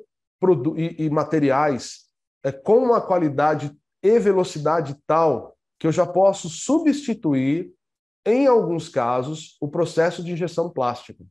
e, e materiais é, com uma qualidade e velocidade tal que eu já posso substituir em alguns casos, o processo de injeção plástica.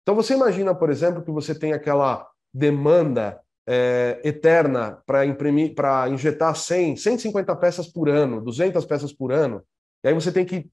Então, você imagina, por exemplo, que você tem aquela demanda é, eterna para imprimir, para injetar 100, 150 peças por ano, 200 peças por ano, e aí você tem que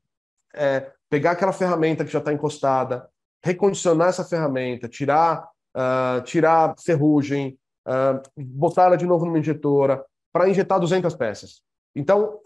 é, pegar aquela ferramenta que já está encostada, recondicionar essa ferramenta, tirar, uh, tirar ferrugem, uh, botar ela de novo numa injetora, para injetar 200 peças. Então,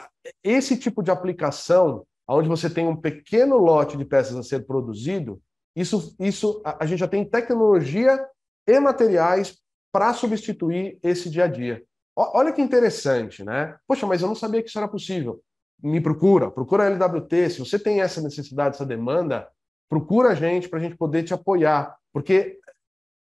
esse tipo de aplicação onde você tem um pequeno lote de peças a ser produzido, isso, isso a, a gente já tem tecnologia e materiais para substituir esse dia a dia. O, olha que interessante, né? Poxa, mas eu não sabia que isso era possível. Me procura, procura a LWT. Se você tem essa necessidade, essa demanda, procura a gente para a gente poder te apoiar, porque,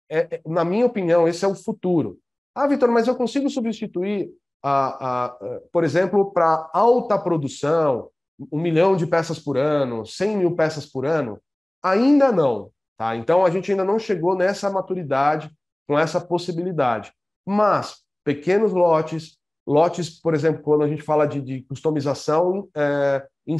é, é, na minha opinião, esse é o futuro. Ah, Vitor, mas eu consigo substituir a, a, por exemplo, para alta produção, um milhão de peças por ano, 100 mil peças por ano? Ainda não. Tá? Então, a gente ainda não chegou nessa maturidade, com essa possibilidade. Mas, pequenos lotes, lotes, por exemplo, quando a gente fala de, de customização é, em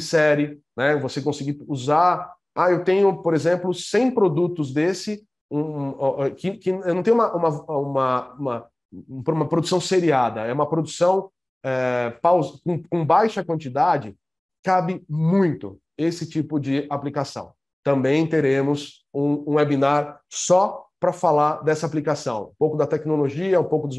série, né? você conseguir usar. Ah, eu tenho, por exemplo, 100 produtos desse, um, que, que eu não tenho uma, uma, uma, uma, uma produção seriada, é uma produção é, com, com baixa quantidade, cabe muito esse tipo de aplicação. Também teremos um, um webinar só para falar dessa aplicação. Um pouco da tecnologia, um pouco dos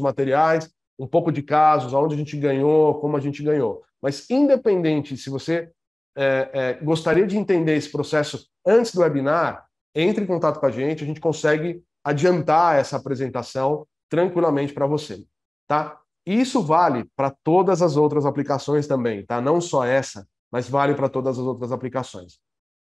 materiais, um pouco de casos, aonde a gente ganhou, como a gente ganhou. Mas, independente se você é, é, gostaria de entender esse processo antes do webinar, entre em contato com a gente, a gente consegue adiantar essa apresentação tranquilamente para você, tá? Isso vale para todas as outras aplicações também, tá? Não só essa, mas vale para todas as outras aplicações.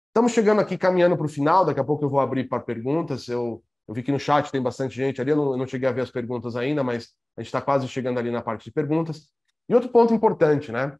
Estamos chegando aqui caminhando para o final, daqui a pouco eu vou abrir para perguntas. Eu, eu vi que no chat tem bastante gente ali, eu não, eu não cheguei a ver as perguntas ainda, mas a gente está quase chegando ali na parte de perguntas. E outro ponto importante, né?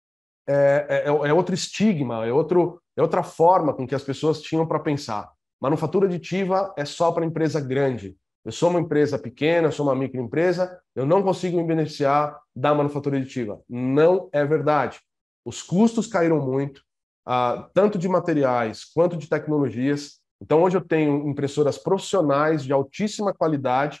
É, é, é, é outro estigma, é, outro, é outra forma com que as pessoas tinham para pensar. Manufatura aditiva é só para empresa grande. Eu sou uma empresa pequena, eu sou uma microempresa, eu não consigo me beneficiar da manufatura aditiva. Não é verdade. Os custos caíram muito, uh, tanto de materiais quanto de tecnologias. Então, hoje eu tenho impressoras profissionais de altíssima qualidade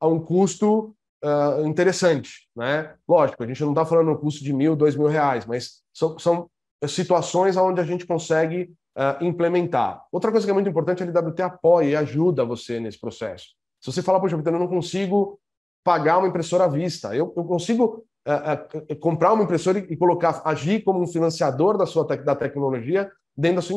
a um custo uh, interessante. Né? Lógico, a gente não está falando um custo de mil, dois mil reais, mas são, são situações onde a gente consegue uh, implementar. Outra coisa que é muito importante, a LWT apoia e ajuda você nesse processo. Se você falar, poxa, eu não consigo pagar uma impressora à vista, eu, eu consigo uh, uh, comprar uma impressora e, e, colocar, agir como um financiador da sua da tecnologia dentro da sua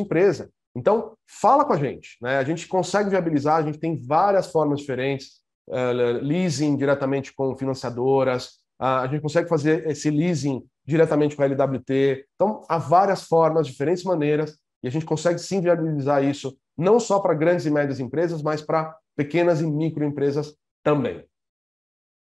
empresa. Então, fala com a gente. Né? A gente consegue viabilizar, a gente tem várias formas diferentes, uh, leasing diretamente com financiadoras, a gente consegue fazer esse leasing diretamente com a LWT. Então, há várias formas, diferentes maneiras, e a gente consegue sim viabilizar isso, não só para grandes e médias empresas, mas para pequenas e microempresas também.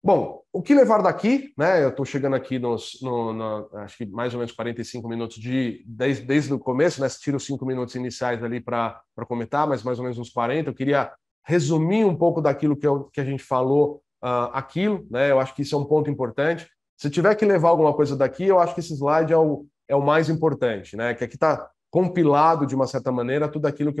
Bom, o que levar daqui, né? Eu estou chegando aqui nos, no, no, acho que mais ou menos 45 minutos de desde, desde o começo, né? Tiro cinco minutos iniciais ali para comentar, mas mais ou menos uns 40. Eu queria resumir um pouco daquilo que, eu, que a gente falou uh, aquilo, né? Eu acho que isso é um ponto importante. Se tiver que levar alguma coisa daqui, eu acho que esse slide é o, é o mais importante, né? Que aqui está compilado de uma certa maneira tudo aquilo que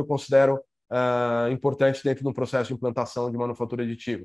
eu considero uh, importante dentro de um processo de implantação de manufatura aditiva.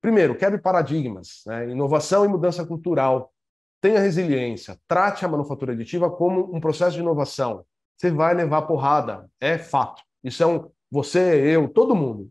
Primeiro, quebre paradigmas, né? inovação e mudança cultural. Tenha resiliência, trate a manufatura aditiva como um processo de inovação. Você vai levar porrada, é fato. Isso é um você, eu, todo mundo.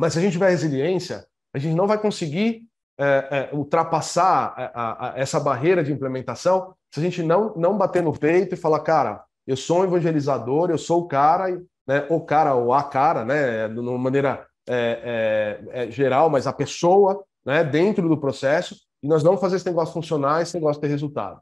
Mas se a gente tiver resiliência, a gente não vai conseguir é, é, ultrapassar a, a, a essa barreira de implementação se a gente não, não bater no peito e falar, cara, eu sou um evangelizador, eu sou o cara, né, o cara ou a cara, né, de uma maneira é, é, é, geral, mas a pessoa né, dentro do processo, e nós não fazer esse negócio funcionar, esse negócio ter resultado.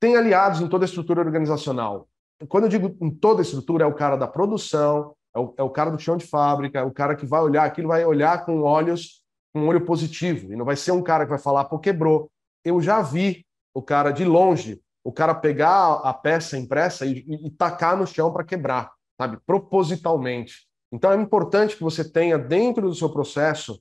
Tem aliados em toda a estrutura organizacional. Quando eu digo em toda a estrutura, é o cara da produção, é o, é o cara do chão de fábrica, é o cara que vai olhar aquilo, vai olhar com olhos, com um olho positivo, e não vai ser um cara que vai falar, pô, quebrou. Eu já vi o cara de longe, o cara pegar a peça impressa e, e, e tacar no chão para quebrar, sabe? Propositalmente. Então é importante que você tenha dentro do seu processo,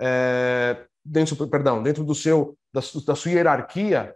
é, dentro, perdão, dentro do seu da, da sua hierarquia,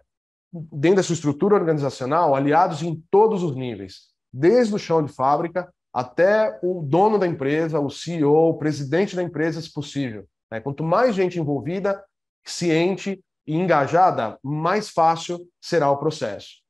dentro da sua estrutura organizacional, aliados em todos os níveis, desde o chão de fábrica até o dono da empresa, o CEO, o presidente da empresa, se possível. Né? Quanto mais gente envolvida, ciente e engajada, mais fácil será o processo.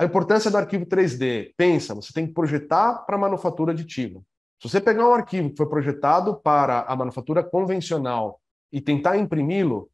A importância do arquivo 3D. Pensa, você tem que projetar para manufatura aditiva. Se você pegar um arquivo que foi projetado para a manufatura convencional e tentar imprimi-lo,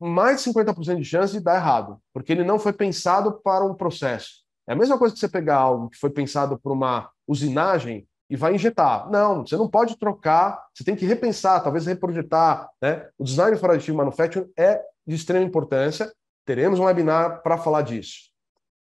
mais de 50% de chance de dar errado, porque ele não foi pensado para um processo. É a mesma coisa que você pegar algo que foi pensado para uma usinagem e vai injetar. Não, você não pode trocar, você tem que repensar, talvez reprojetar. Né? O design for additive manufacturing é de extrema importância. Teremos um webinar para falar disso.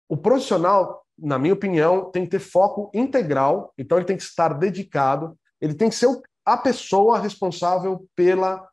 O profissional na minha opinião, tem que ter foco integral, então ele tem que estar dedicado, ele tem que ser a pessoa responsável pela,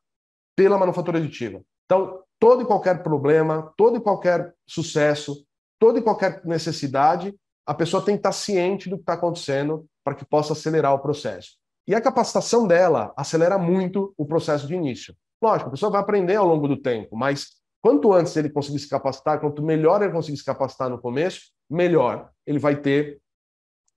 pela manufatura aditiva. Então, todo e qualquer problema, todo e qualquer sucesso, toda e qualquer necessidade, a pessoa tem que estar ciente do que está acontecendo para que possa acelerar o processo. E a capacitação dela acelera muito o processo de início. Lógico, a pessoa vai aprender ao longo do tempo, mas quanto antes ele conseguir se capacitar, quanto melhor ele conseguir se capacitar no começo, melhor ele vai ter,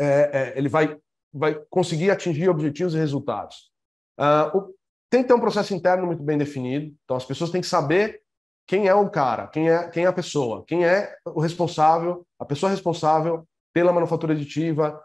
é, é, ele vai, vai conseguir atingir objetivos e resultados. Uh, o, tem que ter um processo interno muito bem definido, então as pessoas têm que saber quem é o cara, quem é, quem é a pessoa, quem é o responsável, a pessoa responsável pela manufatura aditiva,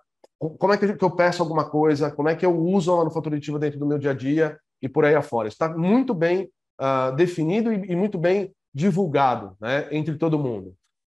como é que eu peço alguma coisa, como é que eu uso a manufatura aditiva dentro do meu dia a dia e por aí afora. Está muito bem uh, definido e, e, muito bem divulgado né, entre todo mundo.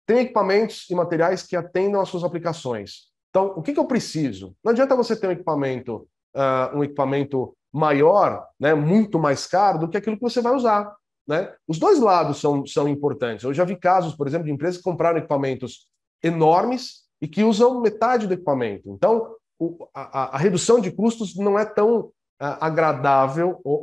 Tem equipamentos e materiais que atendam às suas aplicações. Então, o que, que eu preciso? Não adianta você ter um equipamento, uh, um equipamento maior, né, muito mais caro do que aquilo que você vai usar. Né? Os dois lados são, são importantes. Eu já vi casos, por exemplo, de empresas que compraram equipamentos enormes e que usam metade do equipamento. Então, o, a, a, redução de custos não é tão uh, agradável, ou,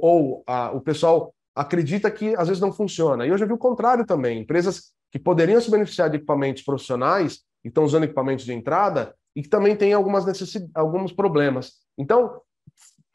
ou uh, o pessoal acredita que às vezes não funciona. E eu já vi o contrário também. Empresas que poderiam se beneficiar de equipamentos profissionais e estão usando equipamentos de entrada e que também têm algumas necessidades, alguns problemas. Então,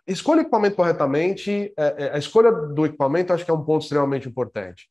escolha o equipamento corretamente. É, é, a escolha do equipamento acho que é um ponto extremamente importante.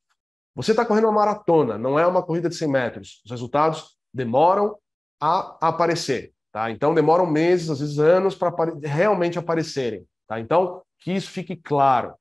Você está correndo uma maratona, não é uma corrida de 100 metros. Os resultados demoram a aparecer. Tá? Então, demoram meses, às vezes anos, para realmente aparecerem. Tá? Então, que isso fique claro.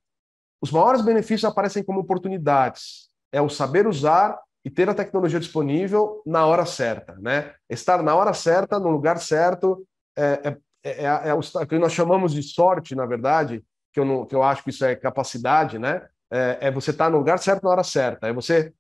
Os maiores benefícios aparecem como oportunidades. É o saber usar e ter a tecnologia disponível na hora certa. Né? Estar na hora certa, no lugar certo, é, é, é, é o que nós chamamos de sorte, na verdade, que eu, não, que eu acho que isso é capacidade, né? É, é você estar no lugar certo na hora certa. É você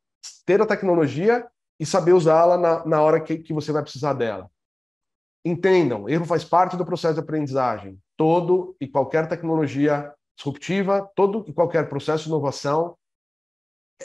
ter a tecnologia e saber usá-la na, na hora que, que você vai precisar dela. Entendam, erro faz parte do processo de aprendizagem. Todo e qualquer tecnologia disruptiva, todo e qualquer processo de inovação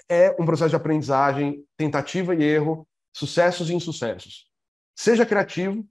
é um processo de aprendizagem, tentativa e erro, sucessos e insucessos. Seja criativo.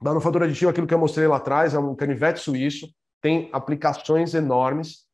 Manufatura aditiva, aquilo que eu mostrei lá atrás, é um canivete suíço, tem aplicações enormes.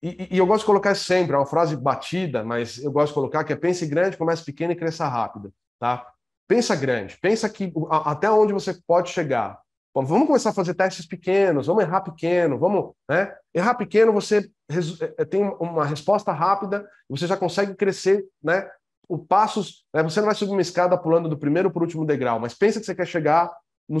E, e, eu gosto de colocar sempre, é uma frase batida, mas eu gosto de colocar que é pense grande, comece pequeno e cresça rápido, tá? Pensa grande, pensa que até onde você pode chegar. Bom, vamos começar a fazer testes pequenos, vamos errar pequeno, vamos, né? Errar pequeno, você é, é, tem uma resposta rápida, você já consegue crescer, né? O passos, né? você não vai subir uma escada pulando do primeiro para o último degrau, mas pensa que você quer chegar no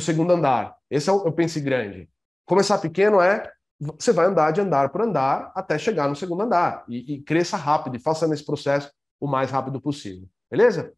segundo andar. Esse é o eu pense grande. Começar pequeno é você vai andar de andar por andar até chegar no segundo andar. E, e cresça rápido e faça nesse processo o mais rápido possível. Beleza?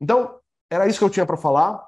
Então, era isso que eu tinha para falar.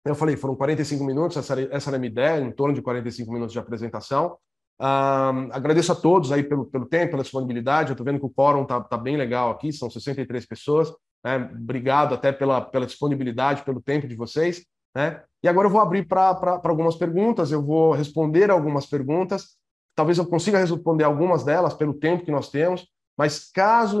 Eu falei, foram 45 minutos, essa, essa era a minha ideia, em torno de 45 minutos de apresentação. Agradeço a todos aí pelo, pelo tempo, pela disponibilidade. Eu estou vendo que o quórum está tá bem legal aqui, são 63 pessoas. Né? Obrigado até pela, pela disponibilidade, pelo tempo de vocês. Né? E agora eu vou abrir para algumas perguntas, eu vou responder algumas perguntas. Talvez eu consiga responder algumas delas pelo tempo que nós temos, mas caso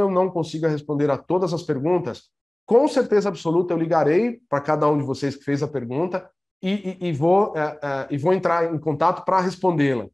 eu não consiga responder a todas as perguntas, com certeza absoluta eu ligarei para cada um de vocês que fez a pergunta e, e, e vou, é, é, e vou entrar em contato para respondê-la.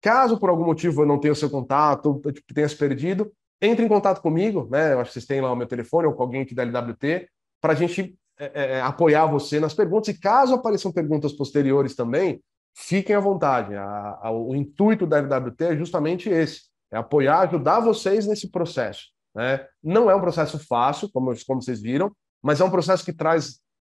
Caso por algum motivo eu não tenha o seu contato, tipo, tenha se perdido, entre em contato comigo, né? Eu acho que vocês têm lá o meu telefone ou com alguém aqui da LWT, para a gente é, é, é, apoiar você nas perguntas. E caso apareçam perguntas posteriores também, fiquem à vontade. A, a, o intuito da LWT é justamente esse: é apoiar, ajudar vocês nesse processo. Né? Não é um processo fácil, como, como vocês viram, mas é um processo que traz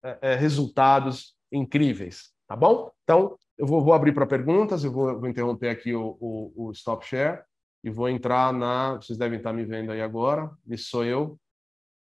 é, é resultados incríveis. Tá bom? Então, eu vou, vou abrir para perguntas, eu vou, vou, interromper aqui o, o, o, stop share e vou entrar na. Vocês devem estar me vendo aí agora. Esse sou eu,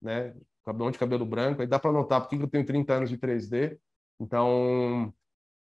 né? Cabelo de cabelo branco. Aí dá para notar porque eu tenho 30 anos de 3D. Então,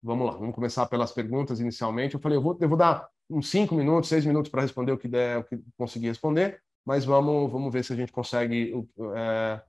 Vamos lá, vamos começar pelas perguntas inicialmente. Eu falei, eu vou, eu vou dar uns 5 minutos, 6 minutos para responder o que der, o que conseguir responder, mas vamos, vamos ver se a gente consegue é,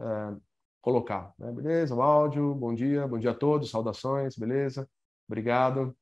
é, colocar. Né? Beleza, o áudio, bom dia, bom dia a todos, saudações, beleza, obrigado.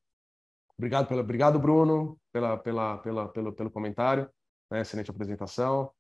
Obrigado, pela, obrigado Bruno, pela, pela, pela, pelo, pelo comentário, né? excelente apresentação.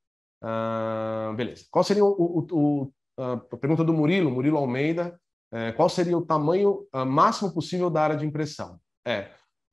Uh, beleza, qual seria o, o, o, a pergunta do Murilo, Murilo Almeida, é, qual seria o tamanho uh, máximo possível da área de impressão? É,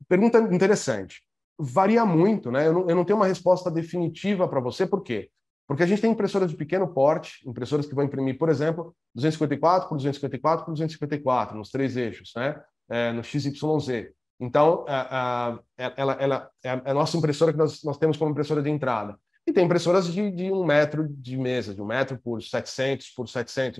pergunta interessante. Varia muito, né? Eu não, eu não tenho uma resposta definitiva para você, por quê? Porque a gente tem impressoras de pequeno porte, impressoras que vão imprimir, por exemplo, 254 por 254 por 254, nos três eixos, né? É, no XYZ. Então, a, a, ela, ela, é a nossa impressora que nós, nós temos como impressora de entrada. E tem impressoras de, de um metro de mesa, de um metro por 700 por 700,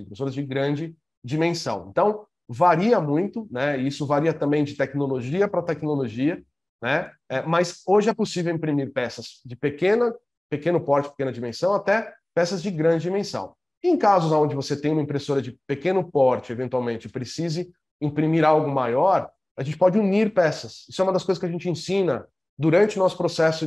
impressoras de grande dimensão. Então, varia muito, né? Isso varia também de tecnologia para tecnologia, né? É, mas hoje é possível imprimir peças de pequena pequeno porte, pequena dimensão, até peças de grande dimensão. Em casos onde você tem uma impressora de pequeno porte, eventualmente precise imprimir algo maior, a gente pode unir peças. Isso é uma das coisas que a gente ensina durante o nosso processo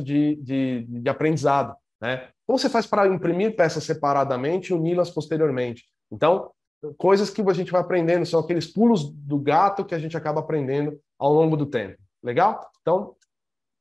de, de, de aprendizado. Né? Como você faz para imprimir peças separadamente e uni-las posteriormente? Então, coisas que a gente vai aprendendo, são aqueles pulos do gato que a gente acaba aprendendo ao longo do tempo. Legal? Então,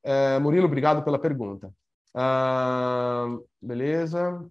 é, Murilo, obrigado pela pergunta. Ah, beleza.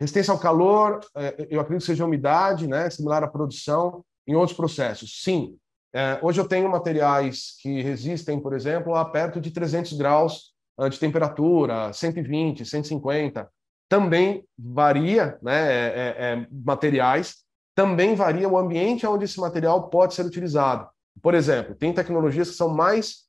Resistência ao calor, é, eu acredito que seja umidade, né? Similar à produção em outros processos. Sim. É, hoje eu tenho materiais que resistem, por exemplo, a perto de 300 graus de temperatura, 120, 150. Também varia, né? É, é, é, materiais. Também varia o ambiente onde esse material pode ser utilizado. Por exemplo, tem tecnologias que são mais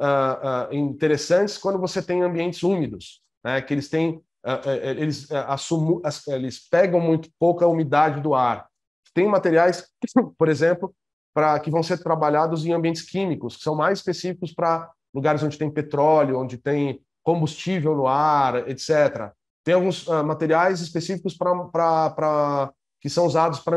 uh, uh, interessantes quando você tem ambientes úmidos, né? que eles têm, uh, eles, assumam, eles pegam muito pouca umidade do ar. Tem materiais, por exemplo, para que vão ser trabalhados em ambientes químicos, que são mais específicos para lugares onde tem petróleo, onde tem combustível no ar, etc. Tem alguns materiais específicos para que são usados para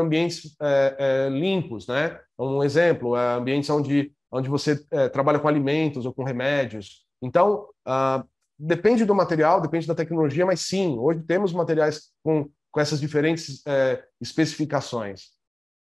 ambientes é, é, limpos, né? Um exemplo, é ambientes onde onde você é, trabalha com alimentos ou com remédios. Então, uh, depende do material, depende da tecnologia, mas sim, hoje temos materiais com, com essas diferentes é, especificações.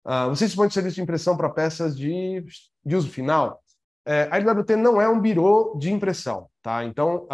Uh, você dispõe de serviço de impressão para peças de, de uso final? É, a LWT não é um birô de impressão, tá? Então,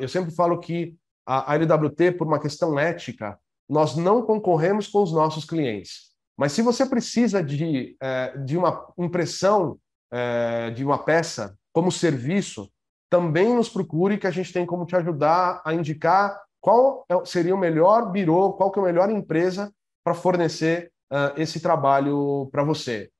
eu sempre falo que a LWT, por uma questão ética, nós não concorremos com os nossos clientes. Mas se você precisa de, é, de uma impressão é, de uma peça como serviço, também nos procure que a gente tem como te ajudar a indicar qual é seria o melhor birô, qual que é a melhor empresa para fornecer esse trabalho para você.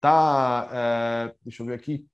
Tá? Deixa eu ver aqui.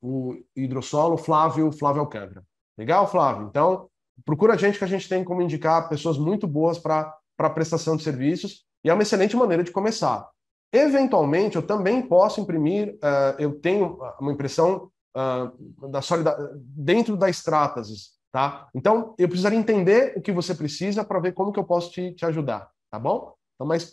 O hidrossolo Flávio, Flávio Alcântara. Legal, Flávio? Então, procura a gente que a gente tem como indicar pessoas muito boas para prestação de serviços e é uma excelente maneira de começar. Eventualmente, eu também posso imprimir, uh, eu tenho uma impressão uh, da sólida dentro da Stratasys, tá? Então, eu precisaria entender o que você precisa para ver como que eu posso te, te ajudar, tá bom? Então, mas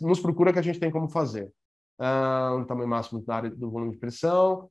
nos procura que a gente tem como fazer. Uh, tamanho máximo da área do volume de impressão,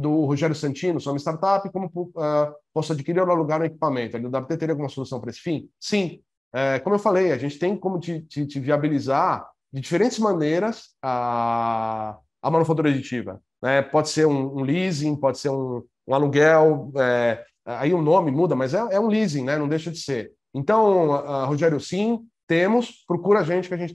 do Rogério Santino, sou uma startup, como uh, posso adquirir ou alugar um equipamento? A LWT teria alguma solução para esse fim? Sim. É, como eu falei, a gente tem como te, te, te viabilizar de diferentes maneiras a, a manufatura aditiva. Né? Pode ser um, um, leasing, pode ser um, um aluguel, é, aí o nome muda, mas é, é, um leasing, né? não deixa de ser. Então, a, a Rogério, sim, temos, procura a gente que a gente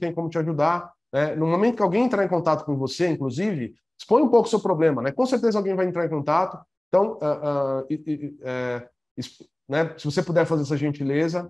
tem como te ajudar. Né? No momento que alguém entrar em contato com você, inclusive, expõe um pouco o seu problema. Né? Com certeza alguém vai entrar em contato. Então, uh, uh, uh, né? se você puder fazer essa gentileza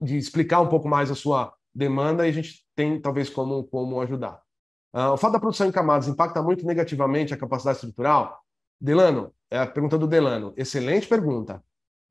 de explicar um pouco mais a sua demanda e a gente tem talvez como, como ajudar. Uh, o fato da produção em camadas impacta muito negativamente a capacidade estrutural? Delano, é a pergunta do Delano. Excelente pergunta.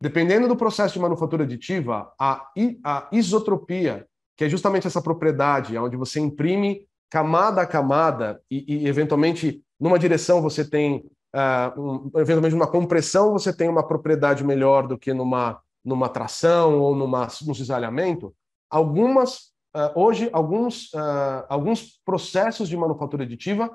Dependendo do processo de manufatura aditiva, a, a isotropia, que é justamente essa propriedade onde você imprime camada a camada e, e eventualmente numa direção você tem uh, um, eventualmente numa compressão você tem uma propriedade melhor do que numa numa tração ou numa num cisalhamento algumas uh, hoje alguns uh, alguns processos de manufatura aditiva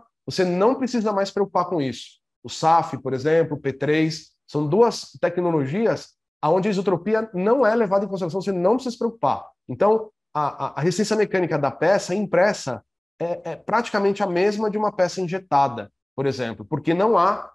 você não precisa mais preocupar com isso. O SAF, por exemplo, o P3, são duas tecnologias onde a isotropia não é levada em consideração, você não precisa se preocupar. Então, a, a, a resistência mecânica da peça impressa é, é praticamente a mesma de uma peça injetada, por exemplo, porque não há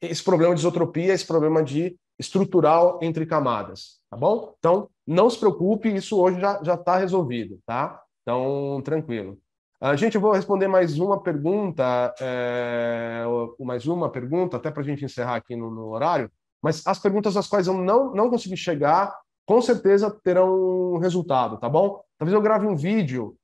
esse problema de isotropia, esse problema de estrutural entre camadas, tá bom? Então, não se preocupe, isso hoje já está resolvido, tá? Então, tranquilo. Uh, gente, eu vou responder mais uma pergunta, é, mais uma pergunta, até para a gente encerrar aqui no, no, horário, mas as perguntas às quais eu não, não consegui chegar, com certeza terão resultado, tá bom? Talvez eu grave um vídeo,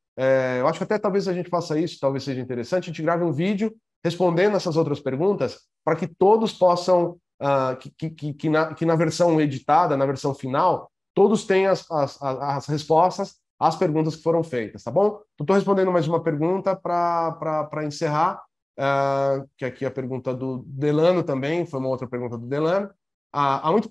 é, eu acho que até talvez a gente faça isso, talvez seja interessante, a gente grave um vídeo respondendo essas outras perguntas para que todos possam, uh, que, que, que, na, que na versão editada, na versão final, todos tenham as, as, as respostas às perguntas que foram feitas, tá bom? Estou respondendo mais uma pergunta para encerrar, uh, que aqui é a pergunta do Delano também, foi uma outra pergunta do Delano. Há, há muito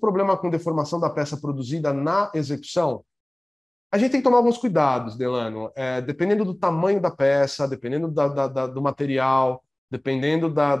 problema com deformação da peça produzida na execução? A gente tem que tomar alguns cuidados, Delano. É, dependendo do tamanho da peça, dependendo da, da, da, do material, dependendo da,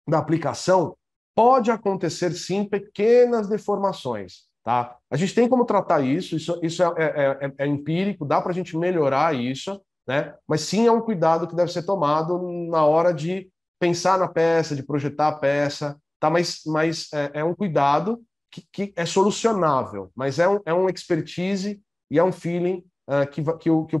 aplicação, pode acontecer sim pequenas deformações. Tá? A gente tem como tratar isso, isso, isso é, é, é, é empírico, dá para a gente melhorar isso, né? mas sim é um cuidado que deve ser tomado na hora de pensar na peça, de projetar a peça, tá? mas, mas é, é um cuidado que, que, é solucionável, mas é um, é um expertise e é um feeling uh, que, que, o, que o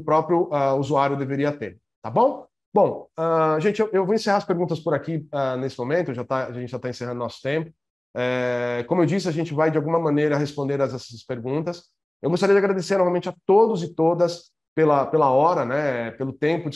próprio uh, usuário deveria ter. Tá bom? Bom, uh, gente, eu, eu, vou encerrar as perguntas por aqui nesse momento, já tá, a gente já está encerrando nosso tempo. É, como eu disse, a gente vai de alguma maneira responder a essas perguntas. Eu gostaria de agradecer novamente a todos e todas pela, pela hora, né, pelo tempo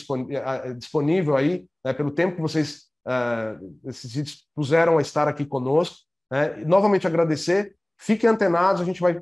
disponível aí, né, pelo tempo que vocês uh, se dispuseram a estar aqui conosco. Né? novamente agradecer. Fiquem antenados, a gente vai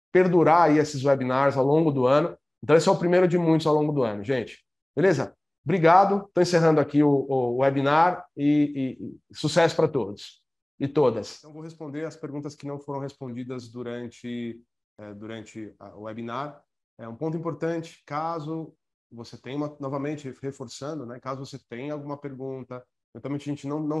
perdurar aí esses webinars ao longo do ano. Então, esse é o primeiro de muitos ao longo do ano, gente. Beleza? Obrigado. Estou encerrando aqui o, o webinar e, e, sucesso para todos e todas. Então, vou responder as perguntas que não foram respondidas durante, é, durante o webinar. É um ponto importante, caso você tenha, uma, novamente, reforçando, né, caso você tenha alguma pergunta, Eventualmente a gente não, não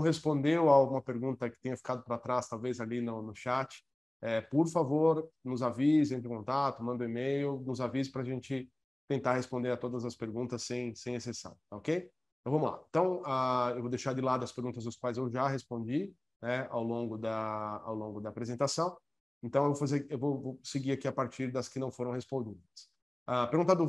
respondeu a alguma pergunta que tenha ficado para trás, talvez ali no, no chat. É, por favor, nos avise, entre em contato, manda um e-mail, nos avise para a gente tentar responder a todas as perguntas sem, sem exceção, ok? Então vamos lá. Então, uh, eu vou deixar de lado as perguntas das quais eu já respondi né, ao, longo da, ao longo da apresentação. Então, eu vou, fazer, eu vou, vou seguir aqui a partir das que não foram respondidas. Uh, pergunta do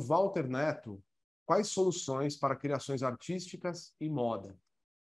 Walter Neto: quais soluções para criações artísticas e moda?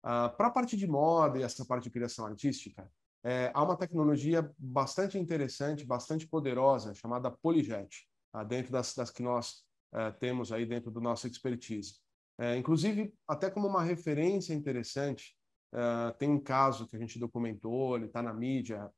Uh, Para a parte de moda e essa parte de criação artística, é, há uma tecnologia bastante interessante, bastante poderosa, chamada Polyjet, uh, dentro das, das, que nós uh, temos aí dentro do nosso expertise. É, inclusive, até como uma referência interessante, é, tem um caso que a gente documentou, ele está na mídia.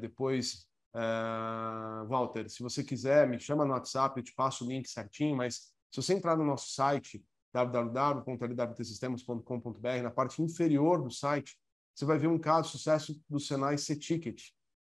Depois, Walter, se você quiser, me chama no WhatsApp, eu te passo o link certinho, mas se você entrar no nosso site, www.lwtsystems.com.br, na parte inferior do site, você vai ver um caso de sucesso do Senai C-Ticket.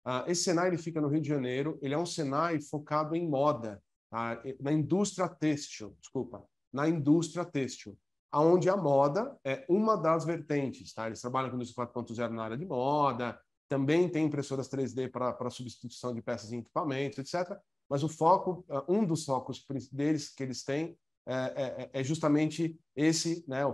Uh, esse Senai ele fica no Rio de Janeiro, ele é um Senai focado em moda? Na indústria têxtil, desculpa, na indústria têxtil, aonde a moda é uma das vertentes. Tá? Eles trabalham com indústria 4.0 na área de moda, também tem impressoras 3D para substituição de peças em equipamentos, etc. Mas o foco, ah, um dos focos deles que eles têm é, é, é, justamente esse, né, o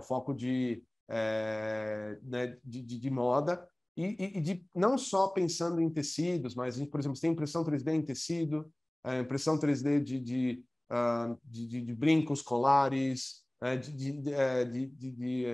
foco de, é, né, de, de, de, moda e, e, de não só pensando em tecidos, mas a por exemplo, tem impressão 3D em tecido, é, impressão 3D de, de, uh, de, de, brincos, colares, é, de, de, de,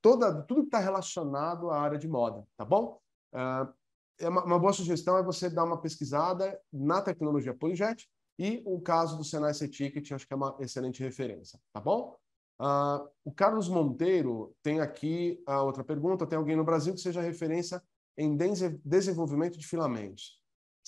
toda, tudo que está relacionado à área de moda, tá bom? Uh, é uma, uma, boa sugestão é você dar uma pesquisada na tecnologia Polyjet e o caso do Senai C-Ticket, acho que é uma excelente referência, tá bom? Uh, o Carlos Monteiro tem aqui a outra pergunta: tem alguém no Brasil que seja referência em desenvolvimento de filamentos?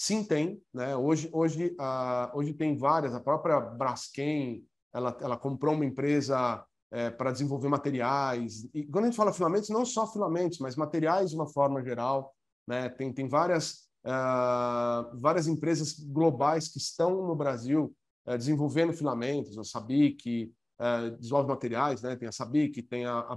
Sim, tem. Né? Hoje, hoje, uh, hoje tem várias. A própria Braskem ela, ela comprou uma empresa é, para desenvolver materiais. E quando a gente fala filamentos, não só filamentos, mas materiais de uma forma geral. Né? Tem, tem várias uh, várias empresas globais que estão no Brasil uh, desenvolvendo filamentos, a Sabic uh, desenvolve materiais, né? tem a Sabic, tem a, a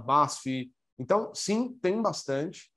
BASF. Então, sim, tem bastante.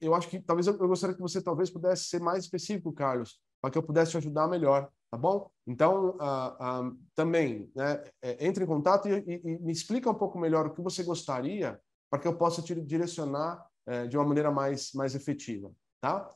Eu acho que talvez eu, eu, gostaria que você talvez pudesse ser mais específico, Carlos, para que eu pudesse te ajudar melhor, tá bom? Então, uh, uh, também, né, é, entre em contato e, e, e, me explica um pouco melhor o que você gostaria para que eu possa te direcionar uh, de uma maneira mais, mais efetiva, tá?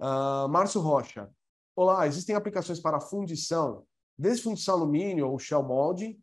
Uh, Márcio Rocha. Olá, existem aplicações para fundição, desde fundição alumínio ou shell molding,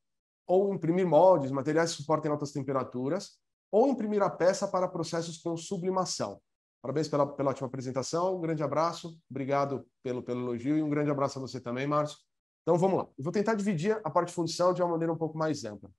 ou imprimir moldes, materiais que suportem altas temperaturas, ou imprimir a peça para processos com sublimação. Parabéns pela, pela ótima apresentação. Um grande abraço. Obrigado pelo, pelo elogio e um grande abraço a você também, Márcio. Então, vamos lá. Eu vou tentar dividir a parte de função de uma maneira um pouco mais ampla.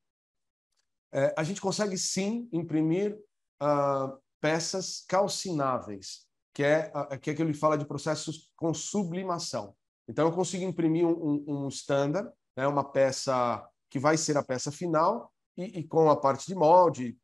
É, a gente consegue, sim, imprimir uh, peças calcináveis, que é, uh, que é que ele fala de processos com sublimação. Então, eu consigo imprimir um, um, um standard, né, uma peça que vai ser a peça final, e, e com a parte de molde,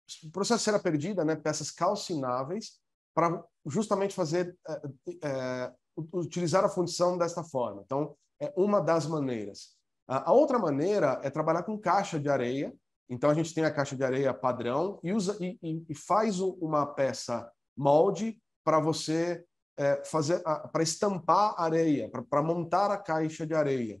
processo será perdida, né, peças calcináveis, para justamente fazer, é, é, utilizar a função desta forma. Então, é uma das maneiras. A, outra maneira é trabalhar com caixa de areia. Então, a gente tem a caixa de areia padrão e, usa, e, e, e faz uma peça molde para você é, fazer, para estampar areia, para montar a caixa de areia.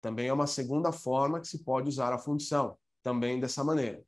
Também é uma segunda forma que se pode usar a função, também dessa maneira.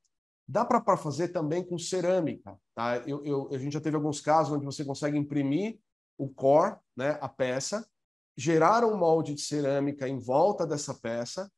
Dá para fazer também com cerâmica. Tá? Eu, eu, a gente já teve alguns casos onde você consegue imprimir o core, né, a peça, gerar um molde de cerâmica em volta dessa peça,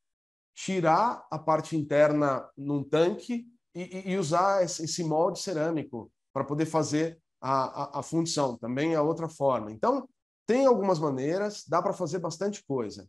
tirar a parte interna num tanque e, e usar esse molde cerâmico para poder fazer a, a, a, função. Também é outra forma. Então, tem algumas maneiras, dá para fazer bastante coisa.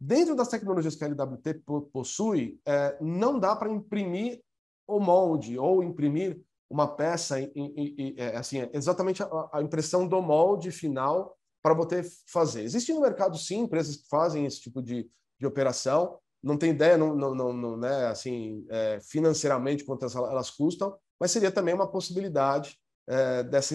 Dentro das tecnologias que a LWT possui, é, não dá para imprimir o molde ou imprimir uma peça, em, em, em, é, assim, exatamente a, a, impressão do molde final para poder fazer. Existe no mercado, sim, empresas que fazem esse tipo de, de operação. Não tem ideia, não, não, não, não né, assim, é, financeiramente quanto elas, elas, custam, mas seria também uma possibilidade é, dessa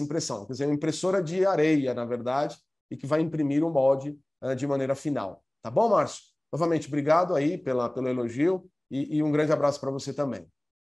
impressão. Quer dizer, uma impressora de areia, na verdade, e que vai imprimir o molde é, de maneira final. Tá bom, Márcio? Novamente, obrigado aí pela, pelo elogio e, e um grande abraço para você também.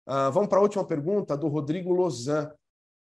Uh, vamos para a última pergunta do Rodrigo Lozan.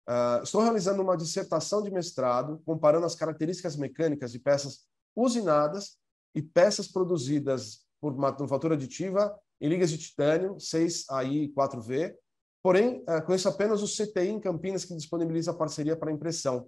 Uh, estou realizando uma dissertação de mestrado comparando as características mecânicas de peças usinadas e peças produzidas por manufatura aditiva em ligas de titânio 6AI e 4V. Porém, uh, conheço apenas o CTI em Campinas que disponibiliza parceria para impressão.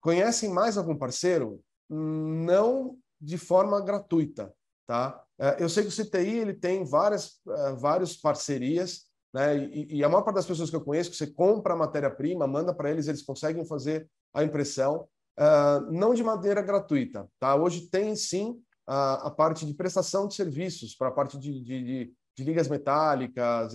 Conhecem mais algum parceiro? Não de forma gratuita, tá? Eu sei que o CTI ele tem várias, várias parcerias, né? E, e, a maior parte das pessoas que eu conheço, que você compra a matéria-prima, manda para eles, eles conseguem fazer a impressão, uh, não de maneira gratuita, tá? Hoje tem sim a, a parte de prestação de serviços para a parte de, de, de, de, ligas metálicas,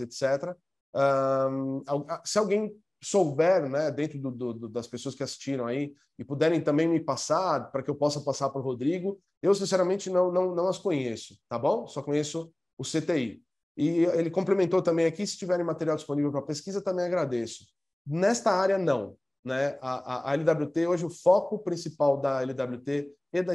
etc. Uh, se alguém souber, né, dentro do, do, das pessoas que assistiram aí, e puderem também me passar, para que eu possa passar para o Rodrigo, eu, sinceramente, não, não, não as conheço, tá bom? Só conheço o CTI. E ele complementou também aqui, se tiverem material disponível para pesquisa, também agradeço. Nesta área, não. Né? A, a, a, LWT, hoje, o foco principal da LWT e da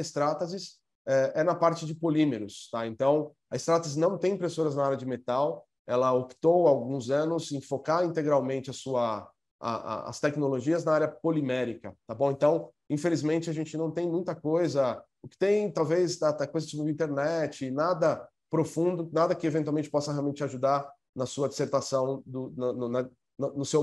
Stratasys é, é na parte de polímeros. Tá? Então, a Stratasys não tem impressoras na área de metal, ela optou há alguns anos em focar integralmente a sua, a, as tecnologias na área polimérica, tá bom? Então, infelizmente, a gente não tem muita coisa. O que tem, talvez, tá, tá coisa sobre internet, nada profundo, nada que eventualmente possa realmente ajudar na sua dissertação, do, no, no, na, no seu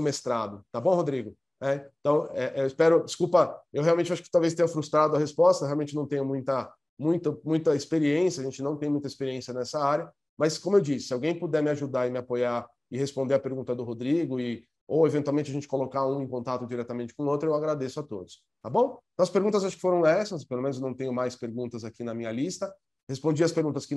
mestrado, tá bom, Rodrigo? É, então, é, eu espero, desculpa, eu realmente acho que talvez tenha frustrado a resposta, realmente não tenho muita, muita, muita experiência, a gente não tem muita experiência nessa área, mas, como eu disse, se alguém puder me ajudar e me apoiar e responder a pergunta do Rodrigo, e, ou eventualmente a gente colocar um em contato diretamente com o outro, eu agradeço a todos. Tá bom? Então, as perguntas acho que foram essas, pelo menos não tenho mais perguntas aqui na minha lista. Respondi as perguntas que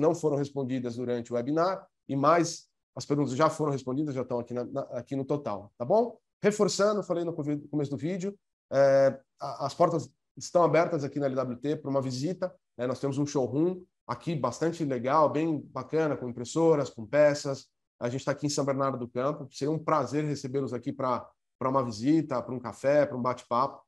não foram respondidas durante o webinar, e mais as perguntas já foram respondidas, já estão aqui, na, aqui no total. Tá bom? Reforçando, falei no começo do vídeo, é, as portas estão abertas aqui na LWT para uma visita. Né? Nós temos um showroom aqui bastante legal, bem bacana, com impressoras, com peças. A gente está aqui em São Bernardo do Campo. Seria um prazer recebê-los aqui para uma visita, para um café, para um bate-papo.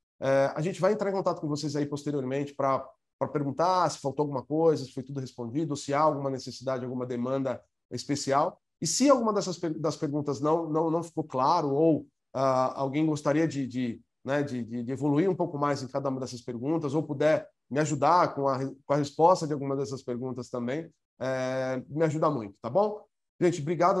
É, a gente vai entrar em contato com vocês aí posteriormente para perguntar se faltou alguma coisa, se foi tudo respondido, se há alguma necessidade, alguma demanda especial. E se alguma dessas das perguntas não, não, não ficou claro ou uh, alguém gostaria de, de, né, de, de, evoluir um pouco mais em cada uma dessas perguntas ou puder me ajudar com a, com a resposta de alguma dessas perguntas também, é, me ajuda muito, tá bom? Gente, obrigado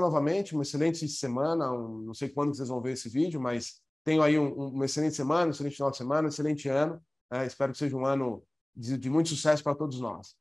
novamente, uma excelente semana, um, não sei quando vocês vão ver esse vídeo, mas tenho aí um, um, uma excelente semana, um excelente final de semana, um excelente ano, é, espero que seja um ano de, de muito sucesso para todos nós.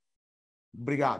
Obrigado.